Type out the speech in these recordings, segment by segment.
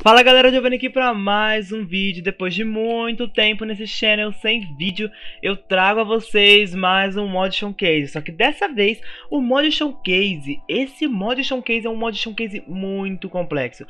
Fala galera, Giovanni aqui para mais um vídeo. Depois de muito tempo nesse channel sem vídeo, eu trago a vocês mais um mod showcase. Só que dessa vez, o mod showcase, esse mod showcase é um mod showcase muito complexo.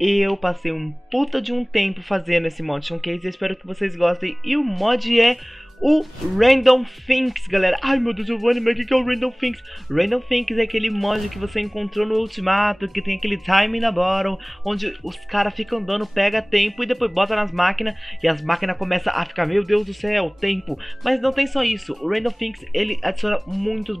Eu passei um puta de um tempo fazendo esse mod showcase, espero que vocês gostem. E o mod é o Random Things, galera. Ai, meu Deus, Giovanni, mas o que é o Random Things? Random Things é aquele mod que você encontrou no Ultimato, que tem aquele time na bottom, onde os caras ficam andando, pega tempo e depois bota nas máquinas, e as máquinas começam a ficar, meu Deus do céu, tempo. Mas não tem só isso, o Random Things, ele adiciona muitos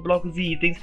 blocos e itens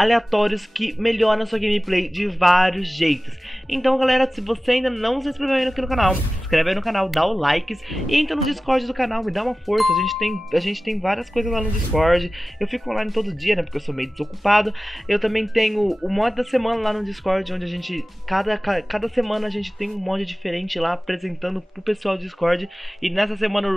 aleatórios que melhoram a sua gameplay de vários jeitos. Então galera, se você ainda não se inscreveu ainda aqui no canal, se inscreve aí no canal, dá o likes e entra no Discord do canal, me dá uma força, a gente tem, a gente tem várias coisas lá no Discord, eu fico online todo dia, né, porque eu sou meio desocupado, eu também tenho o mod da semana lá no Discord, onde a gente, cada, cada semana a gente tem um mod diferente lá, apresentando pro pessoal do Discord, e nessa semana o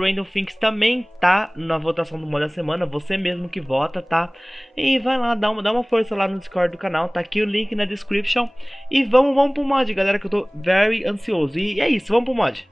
Random Things também tá na votação do mod da semana, você mesmo que vota, tá? E vai lá, dá uma, dá uma força lá no Discord do canal, tá aqui o link na description, e vamos, vamos pro mod galera, que eu tô very ansioso. E é isso, vamos pro mod.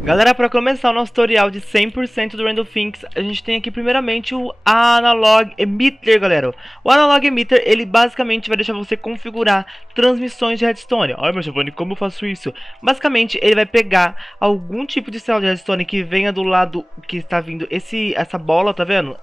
Galera, para começar o nosso tutorial de 100% do Random Things, a gente tem aqui primeiramente o Analog Emitter, galera. O Analog Emitter, ele basicamente vai deixar você configurar transmissões de redstone. Ai, meu Giovanni, como eu faço isso? Basicamente, ele vai pegar algum tipo de sinal de redstone que venha do lado que está vindo esse, essa bola, tá vendo?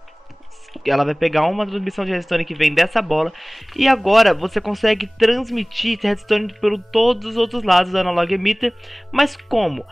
Ela vai pegar uma transmissão de redstone que vem dessa bola e agora você consegue transmitir redstone por todos os outros lados do analog emitter, mas como?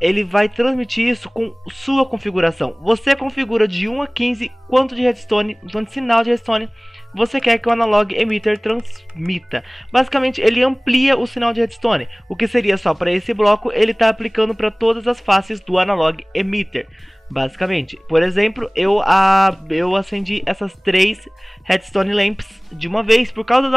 Ele vai transmitir isso com sua configuração. Você configura de 1 a 15 quanto de redstone, quanto sinal de redstone você quer que o analog emitter transmita. Basicamente, ele amplia o sinal de redstone. O que seria só para esse bloco, ele está aplicando para todas as faces do analog emitter. Basicamente, por exemplo, eu, a, eu acendi essas três Redstone Lamps de uma vez por causa do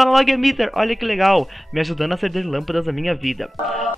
Analog Emitter. Olha que legal, me ajudando a acender lâmpadas na minha vida.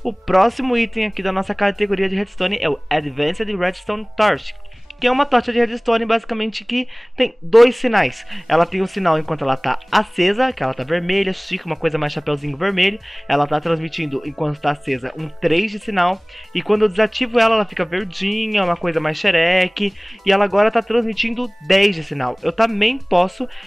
O próximo item aqui da nossa categoria de Redstone é o Advanced Redstone Torch que é uma tocha de redstone basicamente que tem dois sinais. Ela tem um sinal enquanto ela tá acesa, que ela tá vermelha, chique, uma coisa mais chapeuzinho vermelho. Ela tá transmitindo enquanto tá acesa um 3 de sinal. E quando eu desativo ela, ela fica verdinha, uma coisa mais xereque. E ela agora tá transmitindo 10 de sinal. Eu também posso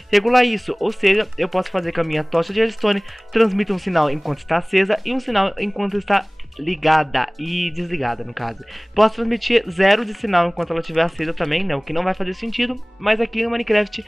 regular isso, ou seja, eu posso fazer com a minha tocha de redstone transmita um sinal enquanto está acesa e um sinal enquanto está ligada e desligada, no caso. Posso transmitir zero de sinal enquanto ela estiver acesa também, né? O que não vai fazer sentido, mas aqui no Minecraft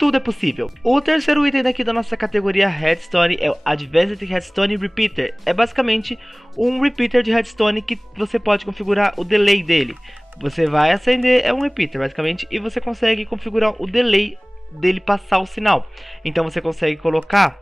tudo é possível. O terceiro item daqui da nossa categoria Redstone é o Advanced Redstone Repeater. É basicamente um repeater de redstone que você pode configurar o delay dele. Você vai acender, é um repeater basicamente, e você consegue configurar o delay dele passar o sinal. Então você consegue colocar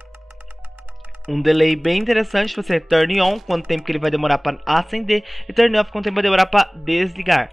um delay bem interessante, você turn on, quanto tempo que ele vai demorar para acender, e turn off, quanto tempo vai demorar para desligar.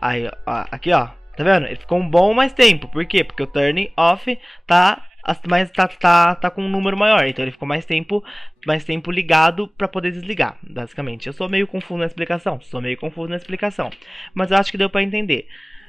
Aí, ó, aqui ó, tá vendo? Ele ficou um bom mais tempo, por quê? Porque o turn off tá mas tá, tá, tá com um número maior, então ele ficou mais tempo, mais tempo ligado para poder desligar, basicamente. Eu sou meio confuso na explicação, sou meio confuso na explicação, mas eu acho que deu para entender.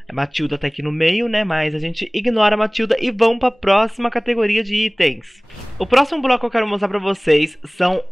A Matilda tá aqui no meio, né? Mas a gente ignora a Matilda e vamos para a próxima categoria de itens. O próximo bloco que eu quero mostrar para vocês são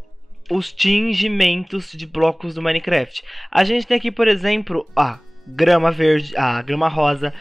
os tingimentos de blocos do Minecraft. A gente tem aqui, por exemplo, a grama verde, a grama rosa,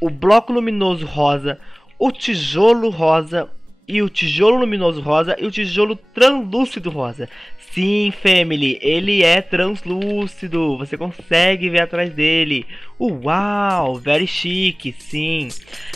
o bloco luminoso rosa, o tijolo rosa, e o tijolo luminoso rosa e o tijolo translúcido rosa. Sim, family, ele é translúcido, você consegue ver atrás dele. Uau, very chique, sim.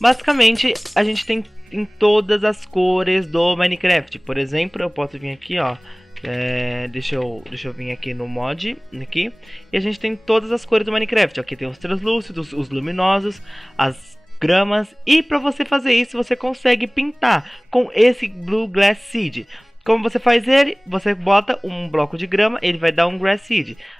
Basicamente, a gente tem em todas as cores do Minecraft. Por exemplo, eu posso vir aqui, ó. É, deixa, eu, deixa eu vir aqui no mod aqui E a gente tem todas as cores do Minecraft Aqui tem os translúcidos, os luminosos As gramas e para você fazer isso você consegue pintar com esse Blue Glass Seed. Como você faz ele? Você bota um bloco de grama, ele vai dar um grass seed.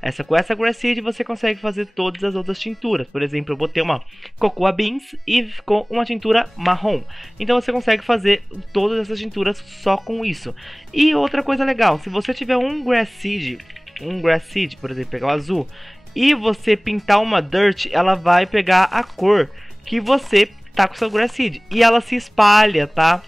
Essa, com essa grass seed você consegue fazer todas as outras tinturas. Por exemplo, eu botei uma cocoa beans e ficou uma tintura marrom. Então você consegue fazer todas essas tinturas só com isso. E outra coisa legal, se você tiver um grass seed, um grass seed, por exemplo, pegar o azul, e você pintar uma dirt, ela vai pegar a cor que você tá com seu grass seed. E ela se espalha, tá?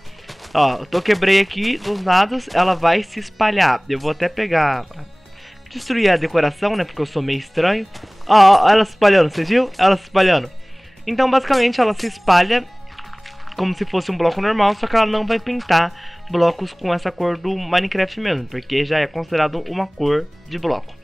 Ó, eu tô quebrei aqui dos lados, ela vai se espalhar. Eu vou até pegar... destruir a decoração, né? Porque eu sou meio estranho. Ó, ó ela se espalhando, vocês viram? Ela se espalhando. Então, basicamente, ela se espalha como se fosse um bloco normal, só que ela não vai pintar blocos com essa cor do Minecraft mesmo, porque já é considerado uma cor de bloco.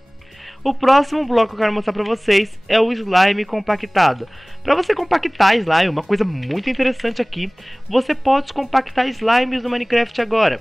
O próximo bloco que eu quero mostrar pra vocês é o slime compactado. Para você compactar slime, uma coisa muito interessante aqui, você pode compactar slimes no Minecraft agora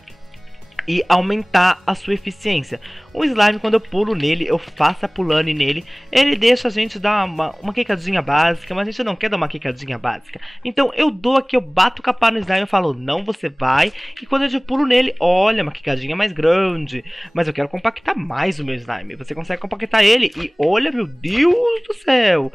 e aumentar a sua eficiência. O slime, quando eu pulo nele, eu faço a pulando nele, ele deixa a gente dar uma, uma quicadinha básica, mas a gente não quer dar uma quicadinha básica. Então eu dou aqui, eu bato o capá no slime, eu falo, não, você vai. E quando eu pulo nele, olha, uma quicadinha mais grande. Mas eu quero compactar mais o meu slime. Você consegue compactar ele e olha, meu Deus do céu.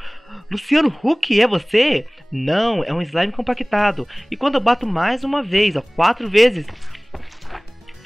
Luciano Huck, é você? Não, é um slime compactado. E quando eu bato mais uma vez, ó, quatro vezes,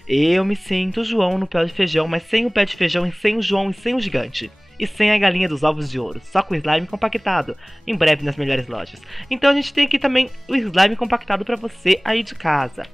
eu me sinto João no pé de feijão, mas sem o pé de feijão e sem o João e sem o gigante. E sem a galinha dos ovos de ouro, só com o slime compactado, em breve nas melhores lojas. Então a gente tem aqui também o slime compactado para você aí de casa.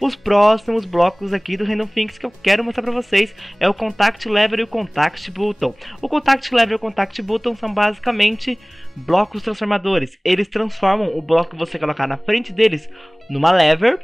Os próximos blocos aqui do Random Things que eu quero mostrar para vocês é o Contact Lever e o Contact Button. O Contact Lever e o Contact Button são basicamente blocos transformadores. Eles transformam o bloco que você colocar na frente deles numa lever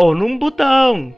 ou num botão.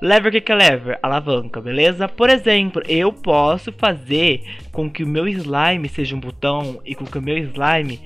Lever, o que, que é lever? Alavanca, beleza? Por exemplo, eu posso fazer com que o meu slime seja um botão e com que o meu slime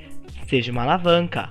seja uma alavanca.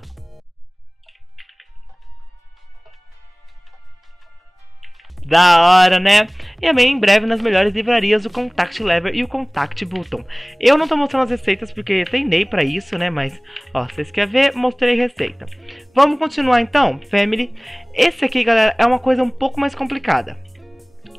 Da hora, né? E também em breve nas melhores livrarias o Contact Lever e o Contact Button. Eu não tô mostrando as receitas porque treinei pra isso, né? Mas, ó, vocês querem ver? Mostrei receita. Vamos continuar então, Family. Esse aqui, galera, é uma coisa um pouco mais complicada.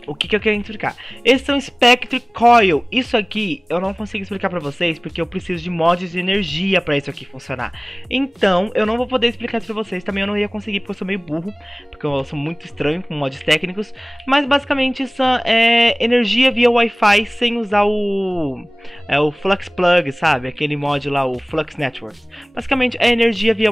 O que, que eu quero explicar? Esses são Spectre Coil. Isso aqui eu não consigo explicar pra vocês porque eu preciso de mods de energia pra isso aqui funcionar. Então eu não vou poder explicar isso pra vocês. Também eu não ia conseguir porque eu sou meio burro. Porque eu sou muito estranho com mods técnicos. Mas basicamente isso é energia via Wi-Fi sem usar o, é, o Flux Plug, sabe? Aquele mod lá, o Flux Network. Basicamente é energia via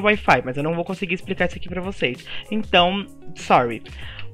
Wi-Fi. Mas eu não vou conseguir explicar isso aqui pra vocês. Então, sorry.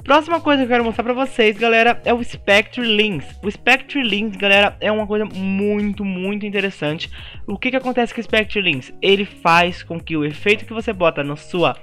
Próxima coisa que eu quero mostrar pra vocês, galera, é o Spectre Links. O Spectre Links, galera, é uma coisa muito, muito interessante. O que que acontece com o Spectre Links? Ele faz com que o efeito que você bota no sua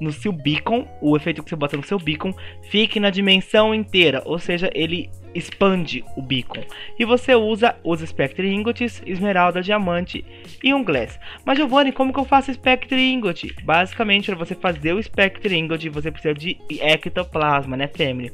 no seu beacon, o efeito que você bota no seu beacon, fique na dimensão inteira, ou seja, ele expande o beacon. E você usa os Spectre Ingots, Esmeralda, Diamante e um Glass. Mas Giovanni, como que eu faço Spectre Ingot? Basicamente, para você fazer o Spectre Ingot, você precisa de Ectoplasma, né, Family?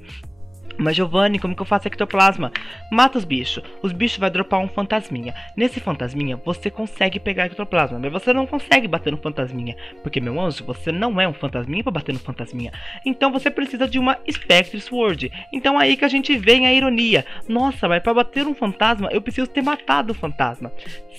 Mas Giovanni, como que eu faço ectoplasma? Mata os bichos. Os bichos vai dropar um fantasminha. Nesse fantasminha, você consegue pegar ectoplasma. Mas você não consegue bater no fantasminha. Porque, meu anjo, você não é um fantasminha para bater no fantasminha. Então você precisa de uma Spectre Sword. Então aí que a gente vem a ironia. Nossa, mas para bater um fantasma, eu preciso ter matado o fantasma.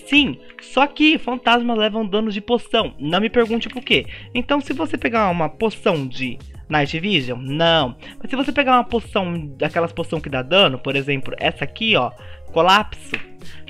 Sim, só que fantasmas levam dano de poção. Não me pergunte por quê. Então se você pegar uma poção de Night Vision? Não. Mas se você pegar uma poção, daquelas poção que dá dano, por exemplo, essa aqui, ó, colapso,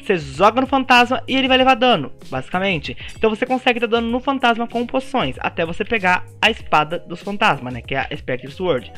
você joga no fantasma e ele vai levar dano, basicamente. Então você consegue dar dano no fantasma com poções, até você pegar a espada dos fantasmas, né, que é a Spectre Sword.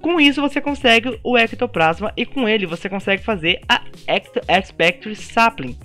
Com isso você consegue o Ectoplasma e com ele você consegue fazer a Ecto Spectre Sapling.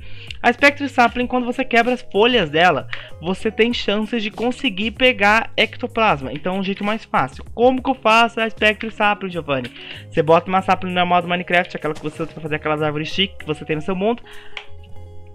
A Spectre Sapling, quando você quebra as folhas dela, você tem chances de conseguir pegar Ectoplasma. Então é um jeito mais fácil. Como que eu faço a Spectre Sapling, Giovanni? Você bota uma Sapling normal do Minecraft, aquela que você usa pra fazer aquelas árvores chiques que você tem no seu mundo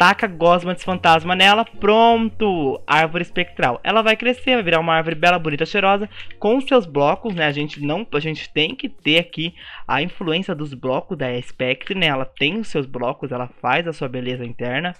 taca gosma de fantasma nela, pronto! Árvore espectral. Ela vai crescer, vai virar uma árvore bela, bonita, cheirosa, com seus blocos, né? A gente não, a gente tem que ter aqui a influência dos blocos da Spectre, né? Ela tem os seus blocos, ela faz a sua beleza interna,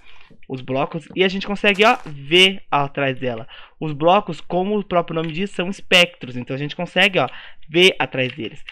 os blocos, e a gente consegue, ó, ver atrás dela. Os blocos, como o próprio nome diz, são espectros, então a gente consegue, ó, ver atrás deles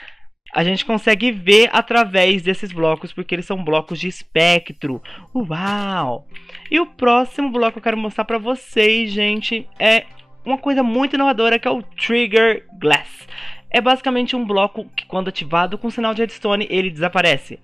a gente consegue ver através desses blocos, porque eles são blocos de espectro. Uau! E o próximo bloco que eu quero mostrar para vocês, gente, é uma coisa muito inovadora que é o Trigger Glass. É basicamente um bloco que quando ativado com sinal de redstone ele desaparece.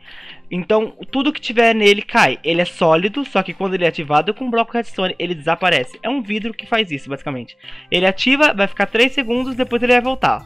Então tudo que tiver nele cai. Ele é sólido, só que quando ele é ativado com um bloco redstone ele desaparece. É um vidro que faz isso basicamente. Ele ativa, vai ficar 3 segundos, depois ele vai voltar.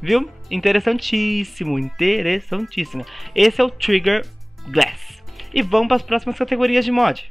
Viu? Interessantíssimo, interessantíssimo. Esse é o Trigger Glass. E vamos para as próximas categorias de mod.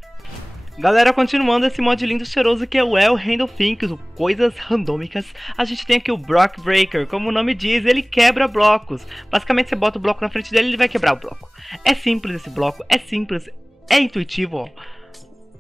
Galera, continuando esse mod lindo cheiroso que é o El Handle Things, Coisas Randômicas, a gente tem aqui o Block Breaker, como o nome diz, ele quebra blocos. Basicamente você bota o bloco na frente dele e ele vai quebrar o bloco. É simples esse bloco, é simples, é intuitivo, ó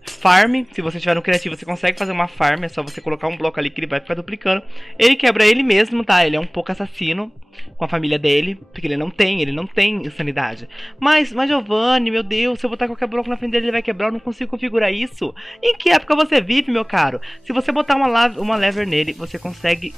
farm, se você tiver no criativo, você consegue fazer uma farm, é só você colocar um bloco ali que ele vai ficar duplicando. Ele quebra ele mesmo, tá? Ele é um pouco assassino com a família dele, porque ele não tem, ele não tem insanidade. Mas, mas Giovanni, meu Deus, se eu botar qualquer bloco na frente dele, ele vai quebrar, eu não consigo configurar isso. Em que época você vive, meu caro? Se você botar uma, uma lever nele, você consegue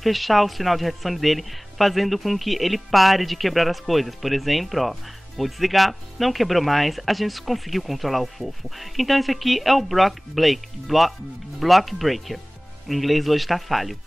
fechar o sinal de redstone dele, fazendo com que ele pare de quebrar as coisas. Por exemplo, ó, Vou desligar, não quebrou mais, a gente conseguiu controlar o fofo. Então esse aqui é o Block, Blake, Block, Breaker. Em inglês hoje tá falho.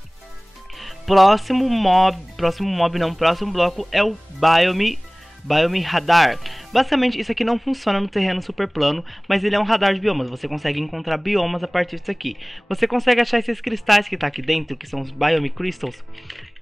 Próximo mob, próximo mob não, próximo bloco é o Biome, Biome Radar. Basicamente isso aqui não funciona no terreno super plano, mas ele é um radar de biomas. Você consegue encontrar biomas a partir disso aqui. Você consegue achar esses cristais que tá aqui dentro, que são os Biome Crystals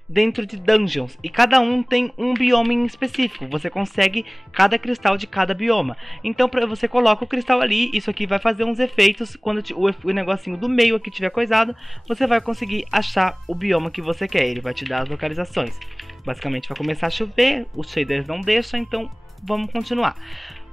dentro de dungeons e cada um tem um bioma em específico. Você consegue cada cristal de cada bioma. Então para você coloca o cristal ali, isso aqui vai fazer uns efeitos quando o, o negocinho do meio aqui tiver coisado, você vai conseguir achar o bioma que você quer. Ele vai te dar as localizações. Basicamente vai começar a chover, os shaders não deixam, então vamos continuar.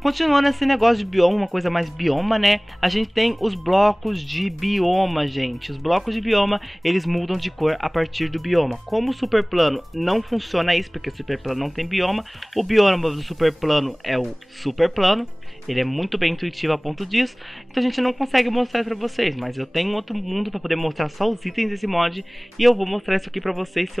Continuando esse negócio de bioma, uma coisa mais bioma, né? A gente tem os blocos de bioma, gente. Os blocos de bioma, eles mudam de cor a partir do bioma. Como o super plano não funciona isso, porque o super plano não tem bioma, o bioma do super plano é o super plano. Ele é muito bem intuitivo a ponto disso, então a gente não consegue mostrar para vocês, mas eu tenho outro mundo para poder mostrar só os itens desse mod e eu vou mostrar isso aqui para vocês se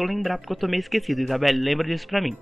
eu lembrar, porque eu tô meio esquecido. Isabelle, lembra disso para mim.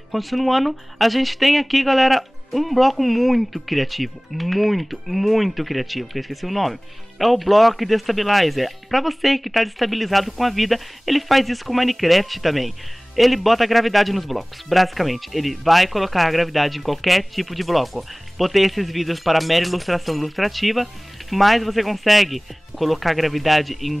Continuando, a gente tem aqui, galera, um bloco muito criativo, muito, muito criativo, que eu esqueci o nome. É o Block Destabilizer. Para você que está destabilizado com a vida, ele faz isso com Minecraft também. Ele bota a gravidade nos blocos, basicamente. Ele vai colocar a gravidade em qualquer tipo de bloco. Botei esses vídeos para mera ilustração ilustrativa, mas você consegue colocar a gravidade em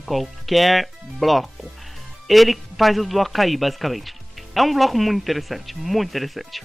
qualquer bloco. Ele faz os blocos cair, basicamente. É um bloco muito interessante, muito interessante.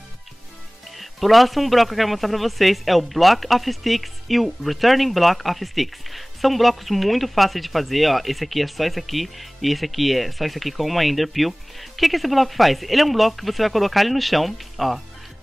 Próximo bloco que eu quero mostrar pra vocês é o Block of Sticks e o Returning Block of Sticks. São blocos muito fáceis de fazer, ó. Esse aqui é só esse aqui e esse aqui é só esse aqui com uma Ender Peel. O que, que esse bloco faz? Ele é um bloco que você vai colocar ali no chão, ó.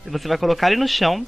Você vai colocar ele no chão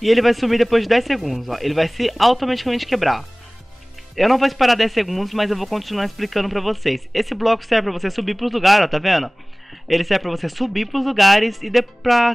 e ele vai sumir depois de 10 segundos, ó. Ele vai se automaticamente quebrar. Eu não vou esperar 10 segundos, mas eu vou continuar explicando pra vocês. Esse bloco serve pra você subir pros lugares, ó, tá vendo? Ele serve para você subir para os lugares e de,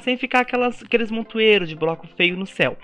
sem ficar aquelas, aqueles montoeiros de bloco feio no céu.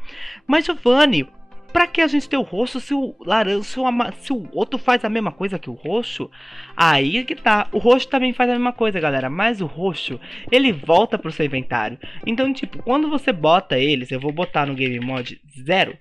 Mas Giovanni, Pra que a gente ter o roxo se o laranja, se o, se o outro faz a mesma coisa que o roxo? Aí que tá. O roxo também faz a mesma coisa, galera. Mas o roxo, ele volta pro seu inventário. Então, tipo, quando você bota eles, eu vou botar no Game Mode 0,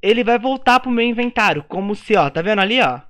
ele vai voltar pro meu inventário. Como se, ó, tá vendo ali, ó?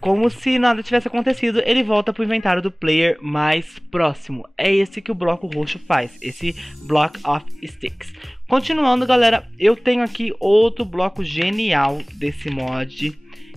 Como se nada tivesse acontecido, ele volta para o inventário do player mais próximo. É esse que o bloco roxo faz, esse Block of Sticks. Continuando, galera, eu tenho aqui outro bloco genial desse mod,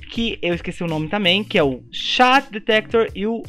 que eu esqueci o nome também, que é o Chat Detector e o,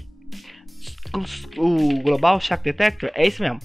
o Global Chat Detector, é isso mesmo.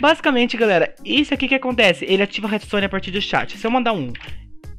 Basicamente, galera, isso aqui que acontece, ele ativa redstone a partir do chat. Se eu mandar um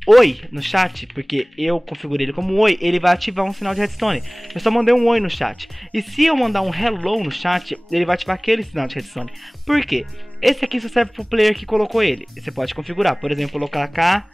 oi no chat, porque eu configurei ele como oi, ele vai ativar um sinal de redstone. Eu só mandei um oi no chat. E se eu mandar um hello no chat, ele vai ativar aquele sinal de redstone. Por quê? Esse aqui só serve pro player que colocou ele. Você pode configurar, por exemplo, colocar cá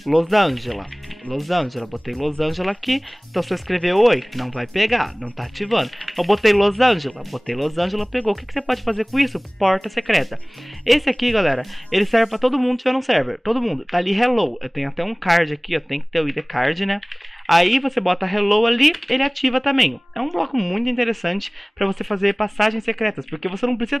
Los Angeles. Los Angeles, botei Los Angeles aqui. Então se eu escrever oi, não vai pegar, não tá ativando. Eu botei Los Angeles, botei Los Angeles, pegou. O que, que você pode fazer com isso? Porta secreta. Esse aqui, galera, ele serve para todo mundo que tiver um server. Todo mundo. Tá ali hello. Eu tenho até um card aqui, eu tenho que ter o ID card, né? Aí você bota hello ali, ele ativa também. É um bloco muito interessante para você fazer passagens secretas, porque você não precisa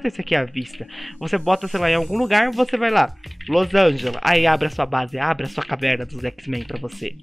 ter isso aqui à vista. Você bota, sei lá, em algum lugar, você vai lá, Los Angeles, aí abre a sua base, abre a sua caverna dos X-Men para você.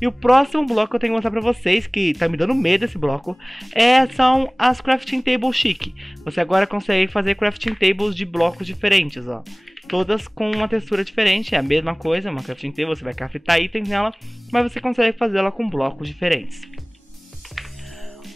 E o próximo bloco que eu tenho que mostrar pra vocês, que tá me dando medo esse bloco, é, são as crafting tables chique. Você agora consegue fazer crafting tables de blocos diferentes, ó todas com uma textura diferente, é a mesma coisa, uma crafting table, você vai craftar itens nela, mas você consegue fazê-la com blocos diferentes.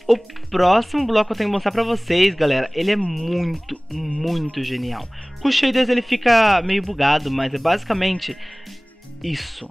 O próximo bloco que eu tenho que mostrar pra vocês, galera, ele é muito, muito genial. Com os shaders ele fica meio bugado, mas é basicamente isso.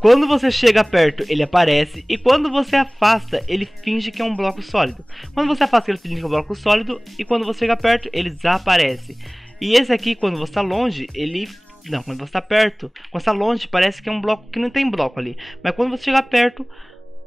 Quando você chega perto, ele aparece, e quando você afasta, ele finge que é um bloco sólido. Quando você afasta, ele finge que é um bloco sólido, e quando você chega perto, ele desaparece. E esse aqui, quando você está longe, ele... Não, quando você está perto, quando está longe, parece que é um bloco que não tem bloco ali. Mas quando você chega perto,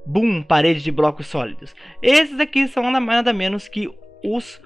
Boom, parede de blocos sólidos. Esses aqui são nada mais nada menos que os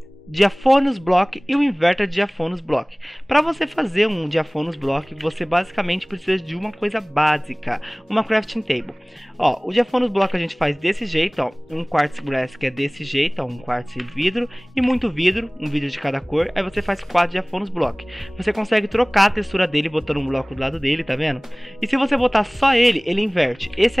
diaphonos block e o inverter diaphonos block. Para você fazer um diaphonos block, você basicamente precisa de uma coisa básica, uma crafting table. Ó, o diaphonos block a gente faz desse jeito, ó, um quartz glass que é desse jeito, ó, um quartz vidro e muito vidro, um vidro de cada cor. Aí você faz quatro diaphonos block. Você consegue trocar a textura dele botando um bloco do lado dele, tá vendo? E se você botar só ele, ele inverte. Esse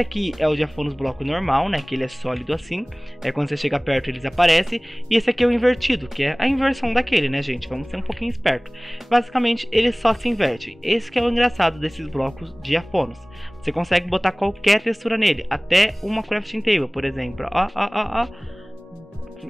aqui é o diaphonos block normal, né, que ele é sólido assim. É quando você chega perto ele desaparece. E esse aqui é o invertido, que é a inversão daquele, né, gente? Vamos ser um pouquinho esperto. Basicamente, ele só se inverte. Esse que é o engraçado desses blocos diafonos. Você consegue botar qualquer textura nele, até uma crafting table, por exemplo. Ó, ó, ó, ó.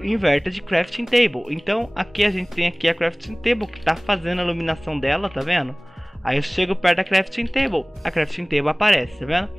Inverta de crafting table. Então, aqui a gente tem aqui a crafting table que tá fazendo a iluminação dela, tá vendo? Aí eu chego perto da crafting table, a crafting table aparece, tá vendo?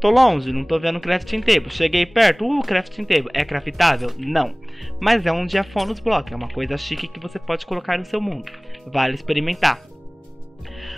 Tô longe, não tô vendo crafting table. Cheguei perto, uh, crafting table. É craftável? Não. Mas é um diaphonos block, é uma coisa chique que você pode colocar no seu mundo. Vale experimentar.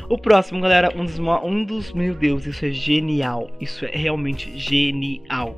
O próximo, galera, um dos, um dos. Meu Deus, isso é genial. Isso é realmente genial.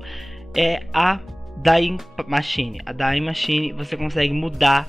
É a Dying Machine. A Dying Machine você consegue mudar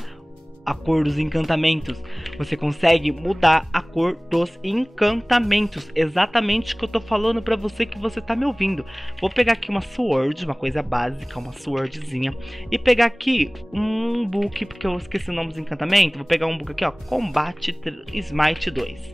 a cor dos encantamentos. Você consegue mudar a cor dos encantamentos. Exatamente o que eu tô falando para você que você tá me ouvindo. Vou pegar aqui uma sword, uma coisa básica, uma swordzinha. E pegar aqui um book, porque eu esqueci o nome dos encantamentos. Vou pegar um book aqui, ó. Combate Smite 2.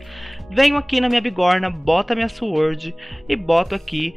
Venho aqui na minha bigorna, boto a minha sword e boto aqui.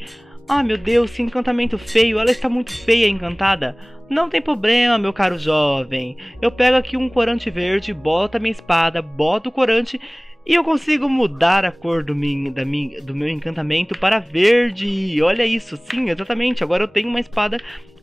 Ah, meu Deus, que encantamento feio. Ela está muito feia, encantada. Não tem problema, meu caro jovem. Eu pego aqui um corante verde, boto a minha espada, boto o corante e eu consigo mudar a cor do, min, da min, do meu encantamento para verde. Olha isso, sim, exatamente. Agora eu tenho uma espada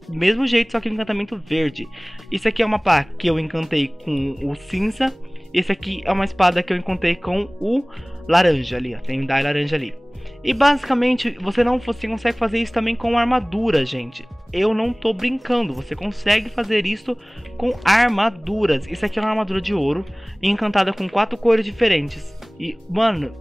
do mesmo jeito, só que encantamento verde. Isso aqui é uma pá que eu encantei com o cinza. Esse aqui é uma espada que eu encantei com o laranja ali, ó. Tem um dye laranja ali. E basicamente, você não você consegue fazer isso também com armadura, gente. Eu não tô brincando, você consegue fazer isso com armaduras. Isso aqui é uma armadura de ouro, encantada com quatro cores diferentes. E, mano,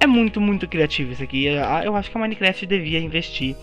é muito, muito criativo isso aqui. Eu acho que a Minecraft devia investir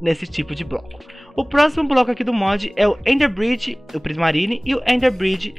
nesse tipo de bloco. O próximo bloco aqui do mod é o Ender Bridge, o Prismarine, e o Ender Bridge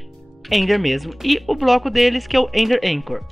Ender mesmo. E o bloco deles que é o Ender Anchor.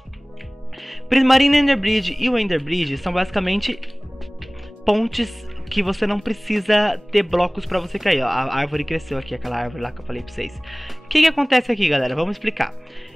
Prismarine Ender Bridge e o Ender Bridge são basicamente pontes que você não precisa ter blocos para você cair. Ó, a árvore cresceu aqui, aquela árvore lá que eu falei para vocês. O que, que acontece aqui, galera? Vamos explicar.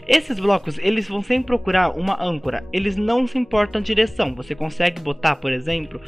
Esses blocos, eles vão sempre procurar uma âncora. Eles não se importam direção. Você consegue botar, por exemplo,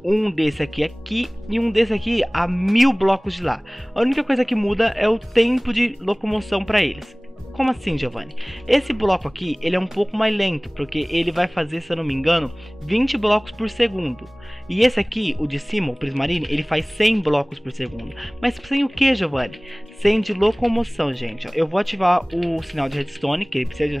um desse aqui aqui e um desse aqui a mil blocos de lá. A única coisa que muda é o tempo de locomoção para eles. Como assim, Giovanni? Esse bloco aqui, ele é um pouco mais lento, porque ele vai fazer, se eu não me engano, 20 blocos por segundo. E esse aqui, o de cima, o Prismarine, ele faz 100 blocos por segundo. Mas sem o que, Giovanni? Sem de locomoção, gente. Eu vou ativar o sinal de redstone, que ele precisa de um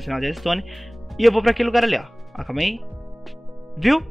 sinal de redstone, e eu vou para aquele lugar ali, ó. ó aí. Viu?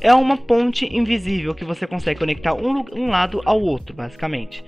É uma ponte invisível que você consegue conectar um, um lado ao outro, basicamente.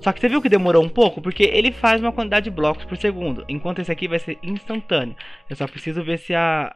Só que você viu que demorou um pouco? Porque ele faz uma quantidade de blocos por segundo. Enquanto esse aqui vai ser instantâneo. Eu só preciso ver se a...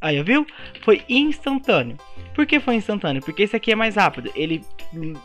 Aí, viu? Foi instantâneo. Por que foi instantâneo? Porque esse aqui é mais rápido. Ele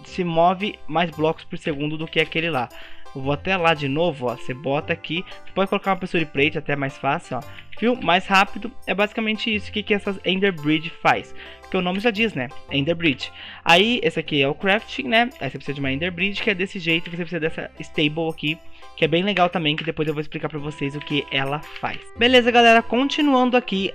se move mais blocos por segundo do que aquele lá. Eu vou até lá de novo, ó. Você bota aqui. Você pode colocar uma pessoa de plate, até mais fácil, ó. Viu? Mais rápido. É basicamente isso que, que essa Ender Bridge faz. Porque o nome já diz, né? Ender Bridge. Aí, esse aqui é o crafting, né? Aí você precisa de uma Ender Bridge, que é desse jeito. Você precisa dessa stable aqui, que é bem legal também, que depois eu vou explicar pra vocês o que ela faz. Beleza, galera. Continuando aqui,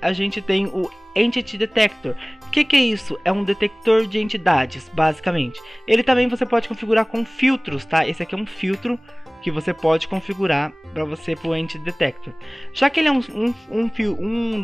a gente tem o Entity Detector. O que, que, é isso? É um detector de entidades, basicamente. Ele também você pode configurar com filtros, tá? Esse aqui é um filtro que você pode configurar para você para o Entity Detector. Já que ele é um, um, um, fio, um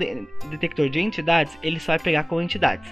detector de entidades, ele só vai pegar com entidades.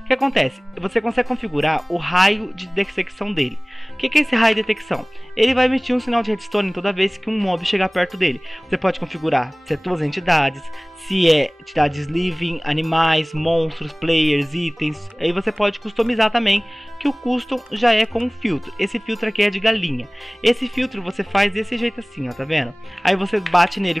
O que acontece? Você consegue configurar o raio de dissecção dele. O que, é esse raio de detecção? Ele vai emitir um sinal de redstone toda vez que um mob chegar perto dele. Você pode configurar se é duas entidades, se é entidades living, animais, monstros, players, itens. Aí você pode customizar também que o custom já é com um filtro. Esse filtro aqui é de galinha. Esse filtro você faz desse jeito assim, ó, tá vendo? Aí você bate nele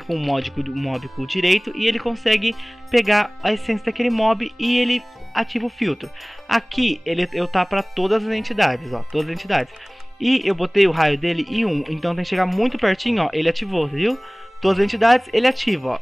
com o mob, o mob com o direito e ele consegue pegar a essência daquele mob e ele ativa o filtro. Aqui ele eu tá para todas as entidades, ó, todas as entidades. E eu botei o raio dele em 1, então tem que chegar muito pertinho, ó, ele ativou, viu? Todas as entidades ele ativa, ó.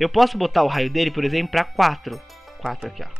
Eu posso botar o raio dele, por exemplo, para 4. 4 aqui, ó.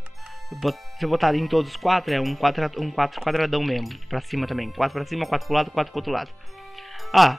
Se eu botar em todos os 4, é um 4, um 4 quadradão mesmo. Pra cima também. 4 pra cima, 4 pro lado, 4 pro outro lado. Ah,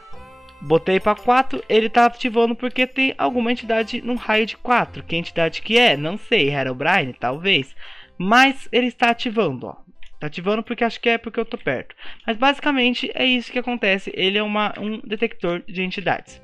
botei para 4. Ele tá ativando porque tem alguma entidade num raio de 4. Que entidade que é? Não sei. Herobrine? Talvez. Mas ele está ativando, ó. Tá ativando porque acho que é porque eu tô perto. Mas basicamente é isso que acontece. Ele é uma, um detector de entidades.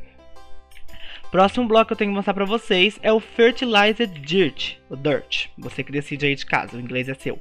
Próximo bloco que eu tenho que mostrar pra vocês é o Fertilized Dirt, o Dirt. Você que decide aí de casa, o inglês é seu.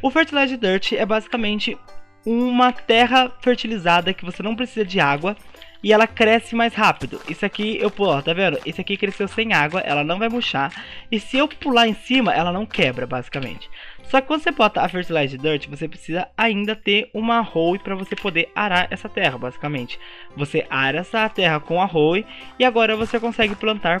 O Fertilized Dirt é basicamente uma terra fertilizada que você não precisa de água e ela cresce mais rápido. Isso aqui eu pô, tá vendo? Esse aqui cresceu sem água, ela não vai murchar. E se eu pular em cima, ela não quebra, basicamente. Só que quando você bota a Fertilized Dirt, você precisa ainda ter uma hoe para você poder arar essa terra, basicamente. Você ara essa terra com a hoe e agora você consegue plantar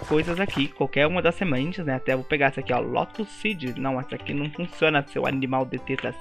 coisas aqui, qualquer uma das sementes, né? Até vou pegar essa aqui, ó, Lotus Seed. Não, essa aqui não funciona, seu animal de tetas.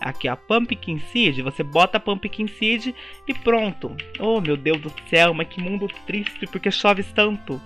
Aqui, a Pumpkin Seed. Você bota a Pumpkin Seed e pronto. Oh, meu Deus do céu, mas que mundo triste, porque chove tanto.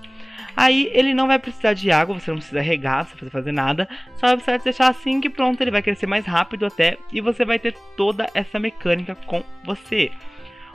Aí ele não vai precisar de água, você não precisa regar, você não precisa fazer nada. Só vai precisar deixar assim que pronto, ele vai crescer mais rápido até. E você vai ter toda essa mecânica com você.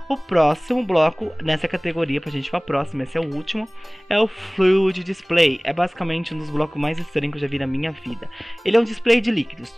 O próximo bloco nessa categoria, pra gente ir pra próxima, esse é o último, é o Fluid Display. É basicamente um dos blocos mais estranhos que eu já vi na minha vida. Ele é um display de líquidos.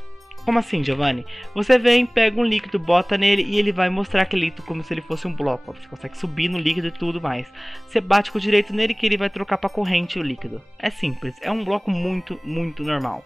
Como assim, Giovanni? Você vem, pega um líquido, bota nele e ele vai mostrar aquele líquido como se ele fosse um bloco. Você consegue subir no líquido e tudo mais. Você bate com o direito nele que ele vai trocar para corrente o líquido. É simples, é um bloco muito, muito normal.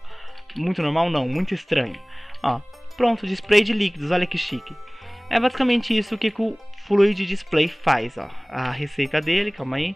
Muito normal não, muito estranho. Ó, pronto, display de líquidos, olha que chique. É basicamente isso que o Fluid Display faz, ó. A receita dele, calma aí.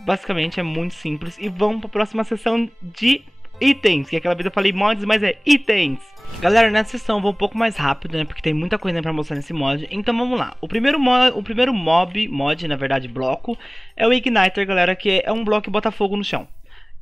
Basicamente é muito simples. E vamos para a próxima sessão de itens, que aquela vez eu falei mods, mas é itens. Galera, nessa sessão eu vou um pouco mais rápido, né, porque tem muita coisa pra mostrar nesse mod, então vamos lá. O primeiro, o primeiro mob, mod, na verdade, bloco, é o Igniter, galera, que é um bloco que bota fogo no chão.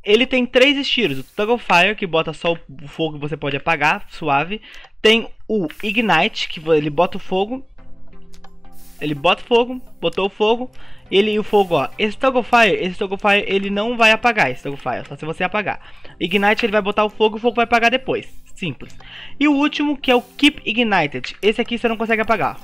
Ele tem três estilos, o Tug of Fire, que bota só o fogo que você pode apagar, suave. Tem o Ignite, que ele bota o fogo, ele bota fogo, botou o fogo, ele e o fogo, ó. Esse Toggle esse Toggle ele não vai apagar esse Toggle só se você apagar. Ignite, ele vai botar o fogo e o fogo vai apagar depois. Simples. E o último, que é o Keep Ignited. Esse aqui você não consegue apagar.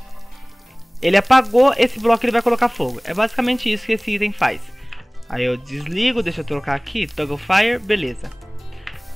Ele apagou esse bloco, ele vai colocar fogo. É basicamente isso que esse item faz. Aí eu desligo, deixa eu trocar aqui, Toggle Fire, beleza.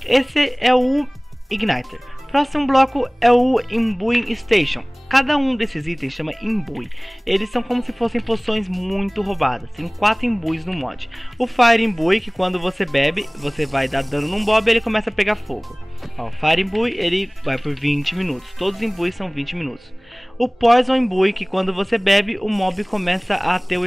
Esse é o Igniter. Próximo bloco é o Imbuing Station. Cada um desses itens chama imbui. Eles são como se fossem poções muito roubadas. Tem quatro imbuis no mod. O Fire Imbui, que quando você bebe, você vai dar dano num bob e ele começa a pegar fogo. O Fire Imbui, ele vai por 20 minutos. Todos os imbuis são 20 minutos. O Poison Imbui, que quando você bebe, o mob começa a ter o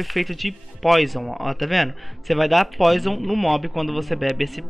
efeito de Poison. Ó, tá vendo? Você vai dar Poison no mob quando você bebe esse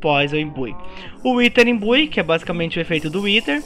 Poison Imbui. O Wither Imbui, que é basicamente o efeito do Wither.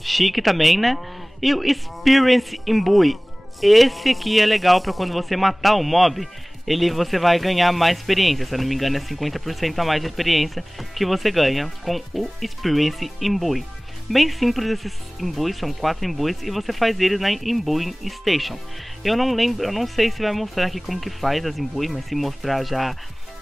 Chique também, né? E o Experience Imbue. Esse aqui é legal para quando você matar o mob, ele você vai ganhar mais experiência. Se eu não me engano, é 50% a mais de experiência que você ganha com o Experience Imbue. Bem simples esses imbues, são quatro imbues e você faz eles na Imbuing Station. Eu não lembro, eu não sei se vai mostrar aqui como que faz as imbues, mas se mostrar já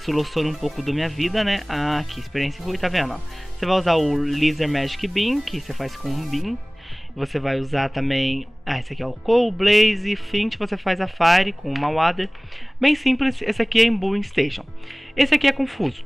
soluciona um pouco da minha vida, né? Ah, aqui, experiência imbue, tá vendo? Ó? Você vai usar o Laser Magic Beam, que você faz com um beam, você vai usar também. Ah, esse aqui é o Coal Blaze Flint. Você faz a Fire com uma Water. Bem simples. Esse aqui é em Brewing Station. Esse aqui é confuso.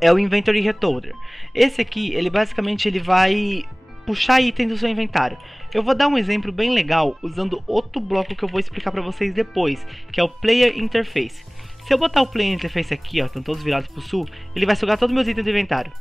É o Inventory Retoder. Esse aqui, ele basicamente ele vai puxar itens do seu inventário. Eu vou dar um exemplo bem legal usando outro bloco que eu vou explicar para vocês depois, que é o Player Interface. Se eu botar o Player Interface aqui, ó, estão todos virados para o sul, ele vai sugar todos os meus itens do inventário.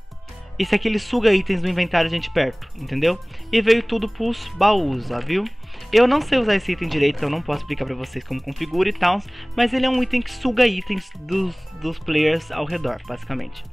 Esse aqui ele suga itens do inventário de gente perto, entendeu? E veio tudo pros baús, ó, viu? Eu não sei usar esse item direito, então não posso explicar pra vocês como configura e tal, mas ele é um item que suga itens dos, dos players ao redor, basicamente.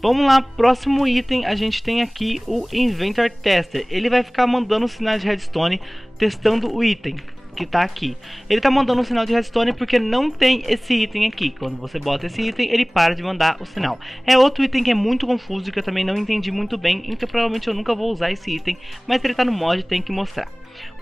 Vamos lá, próximo item, a gente tem aqui o Inventor Tester. Ele vai ficar mandando sinais de redstone testando o item que tá aqui. Ele tá mandando um sinal de redstone porque não tem esse item aqui. Quando você bota esse item, ele para de mandar o sinal. É outro item que é muito confuso que eu também não entendi muito bem, então provavelmente eu nunca vou usar esse item, mas ele tá no mod e tem que mostrar.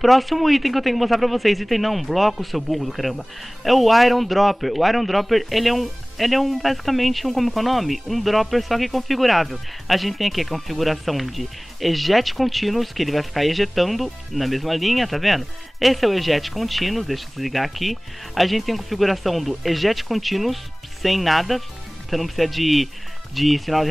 Próximo item que eu tenho que mostrar pra vocês, item não, bloco, seu burro do caramba, é o Iron Dropper. O Iron Dropper, ele é um, ele é um basicamente um, como é, o nome? Um dropper só que configurável. A gente tem aqui a configuração de eject contínuos, que ele vai ficar ejetando na mesma linha, tá vendo? Esse é o eject contínuos, deixa eu desligar aqui. A gente tem a configuração do eject contínuos, sem nada, você não precisa de, de sinal de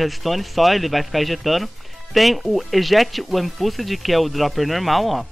redstone, só ele vai ficar ejetando. Tem o eject one pushed, que é o dropper normal, ó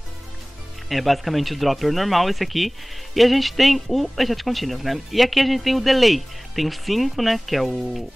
é basicamente o dropper normal esse aqui. E a gente tem o eject contínuo, né? E aqui a gente tem o delay. Tem o 5, né? Que é o...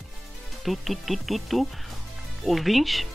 Tu, tu, tu, tu, tu. O 20.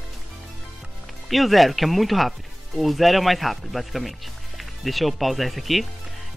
E o 0, que é muito rápido. O 0 é o mais rápido, basicamente. Deixa eu pausar esse aqui.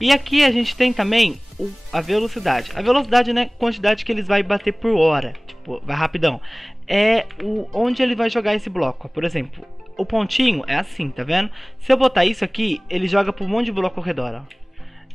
E aqui a gente tem também o, a velocidade. A velocidade, né? Quantidade que eles vai bater por hora. Tipo, vai rapidão. É o, onde ele vai jogar esse bloco. Por exemplo, o pontinho é assim, tá vendo? Se eu botar isso aqui, ele joga por um monte de bloco ao redor, ó.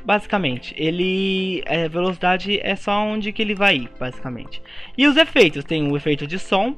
Basicamente, ele... A é, velocidade é só onde que ele vai ir, basicamente. E os efeitos, tem o efeito de som,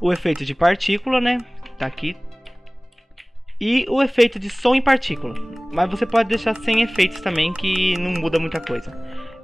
o efeito de partícula, né? Tá aqui. E o efeito de som em partícula. Mas você pode deixar sem efeitos também, que não muda muita coisa.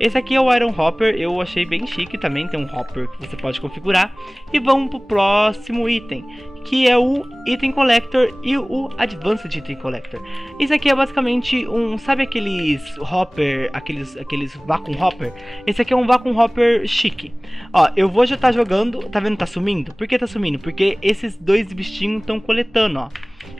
Esse aqui é o Iron Hopper, eu achei bem chique também, tem um hopper que você pode configurar. E vamos pro próximo item, que é o Item Collector e o Advanced Item Collector. Esse aqui é basicamente um, sabe aqueles hopper, aqueles, aqueles vacuum hopper? Esse aqui é um vacuum hopper chique. Ó, eu vou já estar tá jogando, tá vendo tá sumindo? Por que tá sumindo? Porque esses dois bichinhos estão coletando, ó.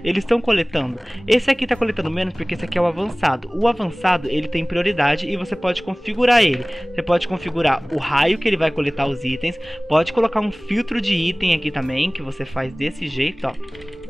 Eles estão coletando. Esse aqui está coletando menos porque esse aqui é o avançado. O avançado ele tem prioridade e você pode configurar ele. Você pode configurar o raio que ele vai coletar os itens. Pode colocar um filtro de item aqui também que você faz desse jeito, ó.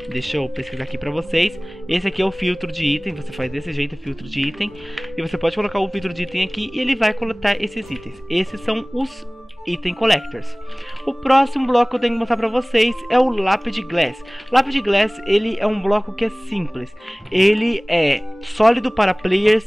Deixa eu pesquisar aqui pra vocês. Esse aqui é o filtro de item. Você faz desse jeito, filtro de item. E você pode colocar o filtro de item aqui e ele vai coletar esses itens. Esses são os Item Collectors. O próximo bloco que eu tenho que mostrar para vocês é o Lapid Glass. Lapid Glass ele é um bloco que é simples. Ele é sólido para players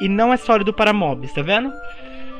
e não é sólido para mobs, tá vendo?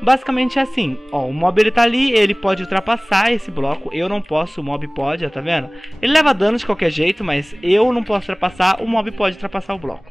Basicamente é assim, ó, o mob ele tá ali, ele pode ultrapassar esse bloco, eu não posso, o mob pode, ó, tá vendo? Ele leva dano de qualquer jeito, mas eu não posso ultrapassar, o mob pode ultrapassar o bloco.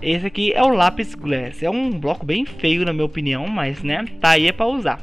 Esse aqui é o Lapis Glass, é um bloco bem feio na minha opinião, mas né, tá aí é pra usar.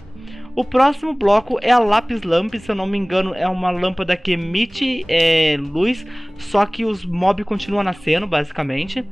O próximo bloco é a Lapis Lamp, se eu não me engano, é uma lâmpada que emite é, luz, só que os mobs continuam nascendo, basicamente.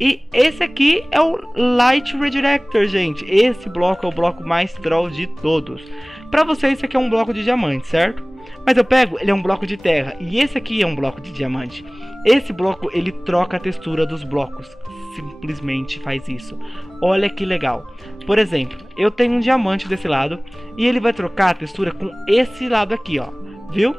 E esse aqui é o Light Redirector, gente. Esse bloco é o bloco mais troll de todos. Para você, esse aqui é um bloco de diamante, certo? Mas eu pego, ele é um bloco de terra. E esse aqui é um bloco de diamante. Esse bloco, ele troca a textura dos blocos simplesmente faz isso. Olha que legal. Por exemplo, eu tenho um diamante desse lado e ele vai trocar a textura com esse lado aqui, ó. Viu?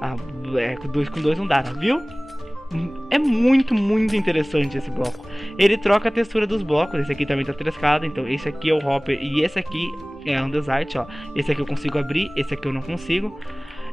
Ah, é, dois com dois não dá, né? viu? É muito, muito interessante esse bloco. Ele troca a textura dos blocos. Esse aqui também tá trescado. Então, esse aqui é o Hopper e esse aqui é o Andesite, ó. Esse aqui eu consigo abrir, esse aqui eu não consigo.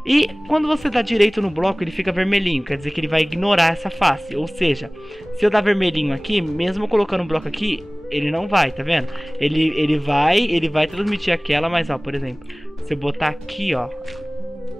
E quando você dá direito no bloco, ele fica vermelhinho, quer dizer que ele vai ignorar essa face. Ou seja, se eu dar vermelhinho aqui, mesmo colocando um bloco aqui, ele não vai, tá vendo? Ele, ele vai, ele vai transmitir aquela, mas ó, por exemplo, se eu botar aqui, ó,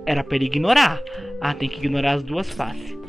era para ele ignorar. Ah, tem que ignorar as duas faces.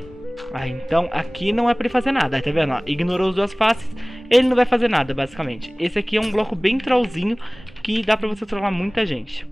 Ah, então aqui não é para ele fazer nada, tá vendo? Ó, ignorou as duas faces, ele não vai fazer nada, basicamente. Esse aqui é um bloco bem trollzinho que dá para você trollar muita gente.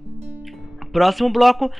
Próximo bloco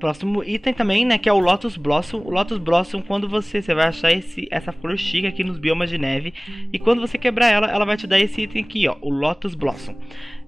Próximo item também, né, que é o Lotus Blossom. O Lotus Blossom, quando você, você vai achar esse, essa flor chique aqui nos biomas de neve. E quando você quebrar ela, ela vai te dar esse item aqui, ó, o Lotus Blossom.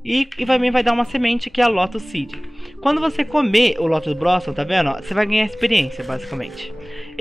E, e também vai dar uma semente que é a Lotus Seed. Quando você comer o Lotus Blossom, tá vendo? Ó, você vai ganhar experiência, basicamente.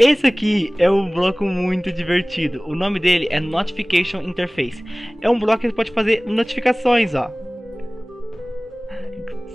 Esse aqui é um bloco muito divertido. O nome dele é Notification Interface. É um bloco que pode fazer notificações, ó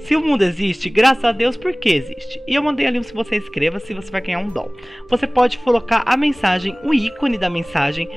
Se o mundo existe, graças a Deus, por que existe? E eu mandei ali um se você escreva se você vai ganhar um dom. Você pode colocar a mensagem, o ícone da mensagem,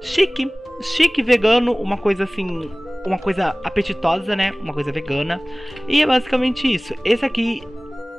chique, chique vegano, uma coisa assim, uma coisa apetitosa, né? Uma coisa vegana. E é basicamente isso. Esse aqui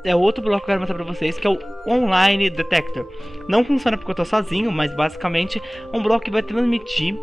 é outro bloco que eu quero mostrar pra vocês, que é o Online Detector. Não funciona porque eu tô sozinho, mas basicamente é um bloco que vai transmitir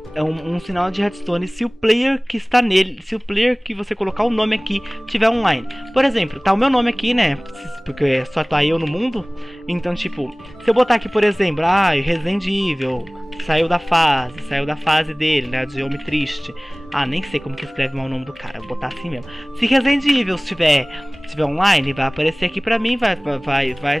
é um, um, sinal de redstone se o player que está nele, se o player que você colocar o nome aqui tiver online. Por exemplo, tá o meu nome aqui, né? Porque só tá eu no mundo. Então, tipo, se eu botar aqui, por exemplo, ah, Resident Evil, saiu da fase, saiu da fase dele, né? De Homem Triste. Ah, nem sei como que escreve mal o nome do cara, vou botar assim mesmo. Se Resident Evil estiver, estiver online, vai aparecer aqui pra mim, vai, vai, vai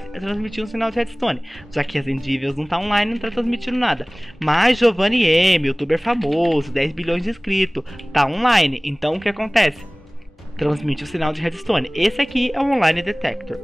transmitir um sinal de redstone. Já que Resident Evil não tá online, não tá transmitindo nada. Mas Giovanni M, youtuber famoso, 10 bilhões de inscritos, tá online. Então o que acontece? transmite o sinal de redstone. Esse aqui é o Online Detector.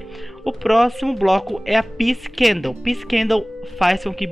O próximo bloco é a Peace Candle. Peace Candle faz com que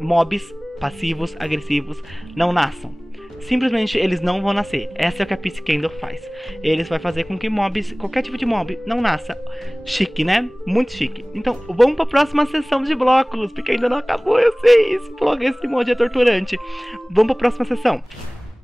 mobs passivos, agressivos, não nasçam. Simplesmente eles não vão nascer. Essa é o que a Candle faz. Eles vai fazer com que mobs, qualquer tipo de mob, não nasça. Chique, né? Muito chique. Então, vamos para a próxima sessão de blocos, porque ainda não acabou, eu sei. Esse blog, esse mod é torturante. Vamos para a próxima sessão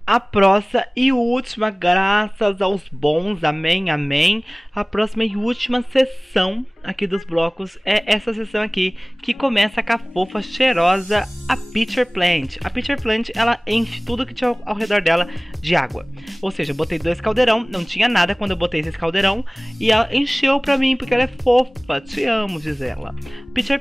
a próxima e última, graças aos bons, amém, amém. A próxima e última sessão aqui dos blocos é essa sessão aqui, que começa com a fofa cheirosa, a Pitcher Plant. A Pitcher Plant, ela enche tudo que tinha ao, ao redor dela de água. Ou seja, eu botei dois caldeirão, não tinha nada quando eu botei esse caldeirão, e ela encheu pra mim, porque ela é fofa, te amo, diz ela. Pitcher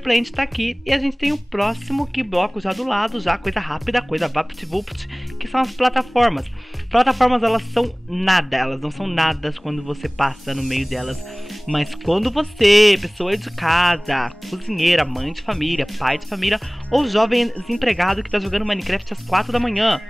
Plant tá aqui, e a gente tem o próximo que bloco já do lado, já coisa rápida, coisa vapt-vupt, que são as plataformas. Plataformas, elas são nada, elas não são nada quando você passa no meio delas. Mas quando você, pessoa de casa, cozinheira, mãe de família, pai de família ou jovem desempregado que está jogando Minecraft às 4 da manhã,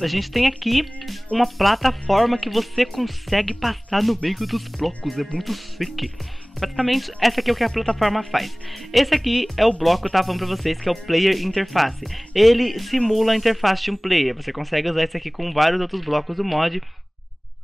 a gente tem aqui uma plataforma que você consegue passar no meio dos blocos. É muito sick. Basicamente, essa aqui é o que a plataforma faz. Esse aqui é o bloco que eu tava falando pra vocês, que é o Player Interface. Ele simula a interface de um player. Você consegue usar esse aqui com vários outros blocos do mod.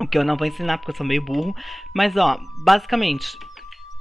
O que eu não vou ensinar porque eu sou meio burro. Mas ó, basicamente,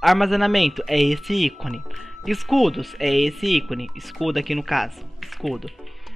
armazenamento é esse ícone. Escudos é esse ícone. Escudo aqui no caso. Escudo.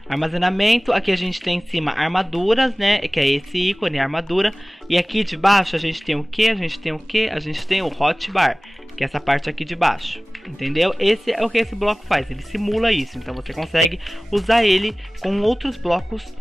Armazenamento, aqui a gente tem em cima armaduras, né? Que é esse ícone, armadura. E aqui de baixo a gente tem o que? A gente tem o que? A gente tem o hotbar, que é essa parte aqui de baixo. Entendeu? Esse é o que esse bloco faz, ele simula isso. Então você consegue usar ele com outros blocos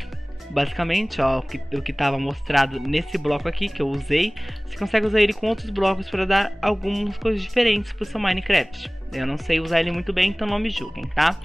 basicamente, ó, o que estava mostrado nesse bloco aqui que eu usei, você consegue usar ele com outros blocos para dar algumas coisas diferentes para o seu Minecraft. Eu não sei usar ele muito bem, então não me julguem, tá?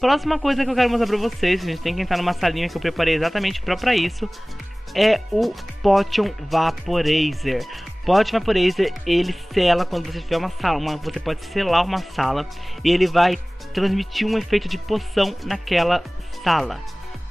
Próxima coisa que eu quero mostrar pra vocês, a gente tem que entrar numa salinha que eu preparei exatamente pra, isso, é o Potion Vaporizer. Potion Vaporizer, ele sela quando você tiver uma sala, uma, você pode selar uma sala e ele vai transmitir um efeito de poção naquela sala.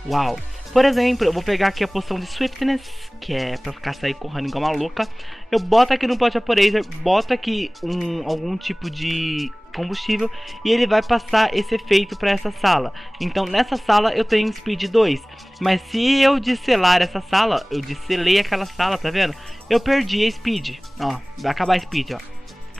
Uau! Por exemplo, eu vou pegar aqui a poção de Swiftness, que é pra ficar sair correndo igual uma louca. Eu boto aqui no Pot Vaporizer, boto aqui um, algum tipo de combustível e ele vai passar esse efeito para essa sala. Então nessa sala eu tenho speed 2, mas se eu disselar essa sala, eu disselei aquela sala, tá vendo? Eu perdi a speed, ó, vai acabar a speed, ó.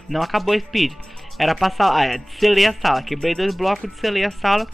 Não acabou a speed. Era passar, ah, é, disselei a sala, quebrei dois blocos, disselei a sala.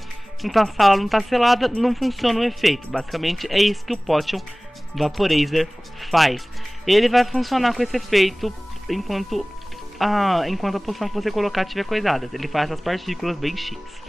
Então a sala não está selada, não funciona o efeito. Basicamente é isso que o Potion Vaporizer faz. Ele vai funcionar com esse efeito enquanto a, enquanto a poção que você colocar tiver coisada. Ele faz essas partículas bem chiques.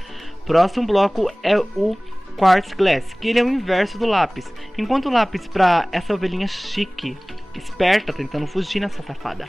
Próximo bloco é o Quartz Glass, que ele é o inverso do lápis. Enquanto o lápis para essa ovelhinha chique, esperta, tentando fugir nessa safada,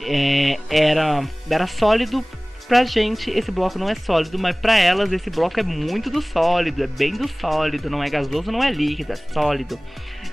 é, era, era sólido, Pra gente, esse bloco não é sólido, mas pra elas, esse bloco é muito do sólido, é bem do sólido, não é gasoso, não é líquido, é sólido.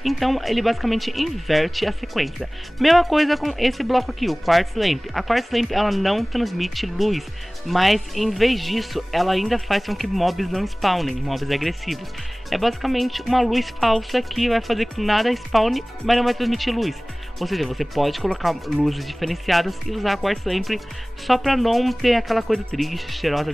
Então, ele basicamente inverte a sequência. Mesma coisa com esse bloco aqui, o Quartz Lamp. A Quartz Lamp, ela não transmite luz, mas em vez disso, ela ainda faz com que mobs não spawnem, mobs agressivos. É basicamente uma luz falsa que vai fazer que nada spawne, mas não vai transmitir luz. Ou seja, você pode colocar luzes diferenciadas e usar a Quartz Lamp só para não ter aquela coisa triste, cheirosa,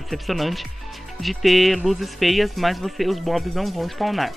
decepcionante de ter luzes feias, mas você os mobs não vão spawnar.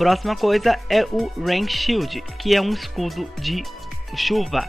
Próxima coisa é o Rain Shield, que é um escudo de chuva.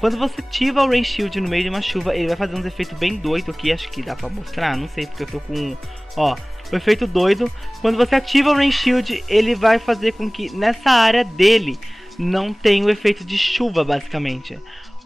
Quando você ativa o Rain Shield no meio de uma chuva, ele vai fazer uns efeitos bem doidos aqui. Acho que dá pra mostrar, não sei porque eu tô com... Ó, o efeito doido. Quando você ativa o Rain Shield, ele vai fazer com que nessa área dele não tenha o efeito de chuva, basicamente.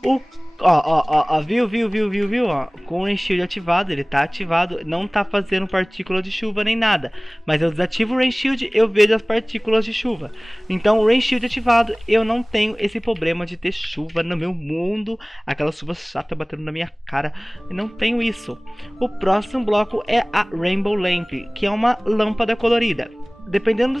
O Ó, ó, ó, ó, viu, viu, viu, viu, viu, ó. Com o Rain ativado, ele tá ativado, não tá fazendo partícula de chuva nem nada. Mas eu desativo o Rain Shield, eu vejo as partículas de chuva. Então, o Rain Shield ativado, eu não tenho esse problema de ter chuva no meu mundo. Aquela chuva chata batendo na minha cara. Eu não tenho isso. O próximo bloco é a Rainbow Lamp, que é uma lâmpada colorida. Dependendo do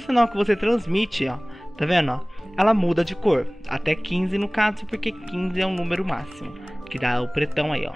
sinal que você transmite, ó, tá vendo, ó? Ela muda de cor. Até 15 no caso, porque 15 é um número máximo. Que dá o pretão aí, ó.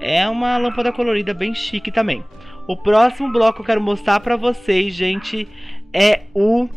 É uma lâmpada colorida bem chique também. O próximo bloco que eu quero mostrar pra vocês, gente, é o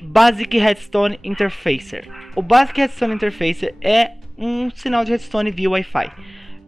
Basic Redstone Interfacer. O Basic Redstone Interfacer é um sinal de redstone via Wi-Fi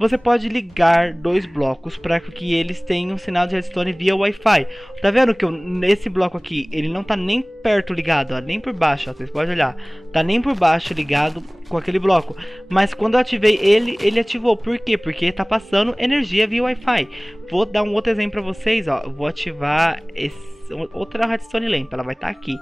você pode ligar dois blocos para que eles tenham sinal de redstone via Wi-Fi. Tá vendo que eu, nesse bloco aqui, ele não tá nem perto ligado, ó, nem por baixo, ó, vocês podem olhar. Tá nem por baixo ligado com aquele bloco. Mas quando eu ativei ele, ele ativou. Por quê? Porque tá passando energia via Wi-Fi. Vou dar um outro exemplo para vocês, ó. vou ativar esse, outra redstone lamp, ela vai estar tá aqui.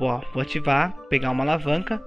Ó, vou ativar, pegar uma alavanca,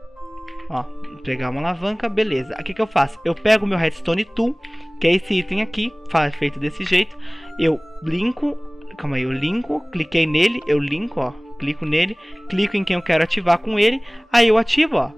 Ó, pegar uma alavanca, beleza. Aqui que eu faço? Eu pego meu Redstone Tool, que é esse item aqui, feito desse jeito. Eu linko, calma aí, eu linko, cliquei nele, eu linko, ó, clico nele, clico em quem eu quero ativar com ele, aí eu ativo, ó.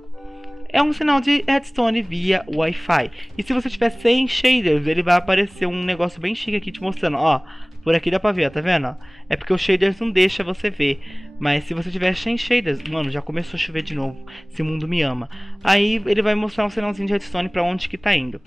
É um sinal de redstone via Wi-Fi. E se você tiver sem shaders, ele vai aparecer um negócio bem chique aqui te mostrando, ó. Por aqui dá pra ver, ó, tá vendo? É porque o shaders não deixa você ver. Mas se você tiver sem shaders, mano, já começou a chover de novo. Esse mundo me ama. Aí ele vai mostrar um sinalzinho de redstone pra onde que tá indo.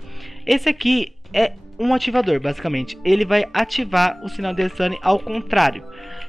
Esse aqui é um ativador, basicamente. Ele vai ativar o sinal de redstone ao contrário.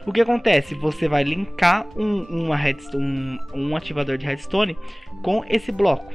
O que acontece? Você vai linkar um, uma um, um ativador de redstone com esse bloco.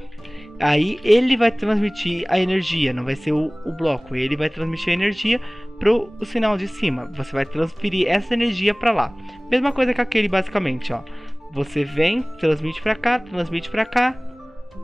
Aí ele vai transmitir a energia, não vai ser o, o bloco. Ele vai transmitir a energia pro o sinal de cima. Você vai transferir essa energia para lá. Mesma coisa que aquele basicamente, ó. Você vem, transmite para cá, transmite para cá.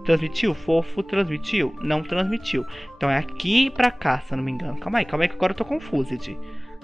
Transmitiu, fofo, transmitiu, não transmitiu. Então é aqui para cá, se eu não me engano. Calma aí, calma aí que agora eu tô confused.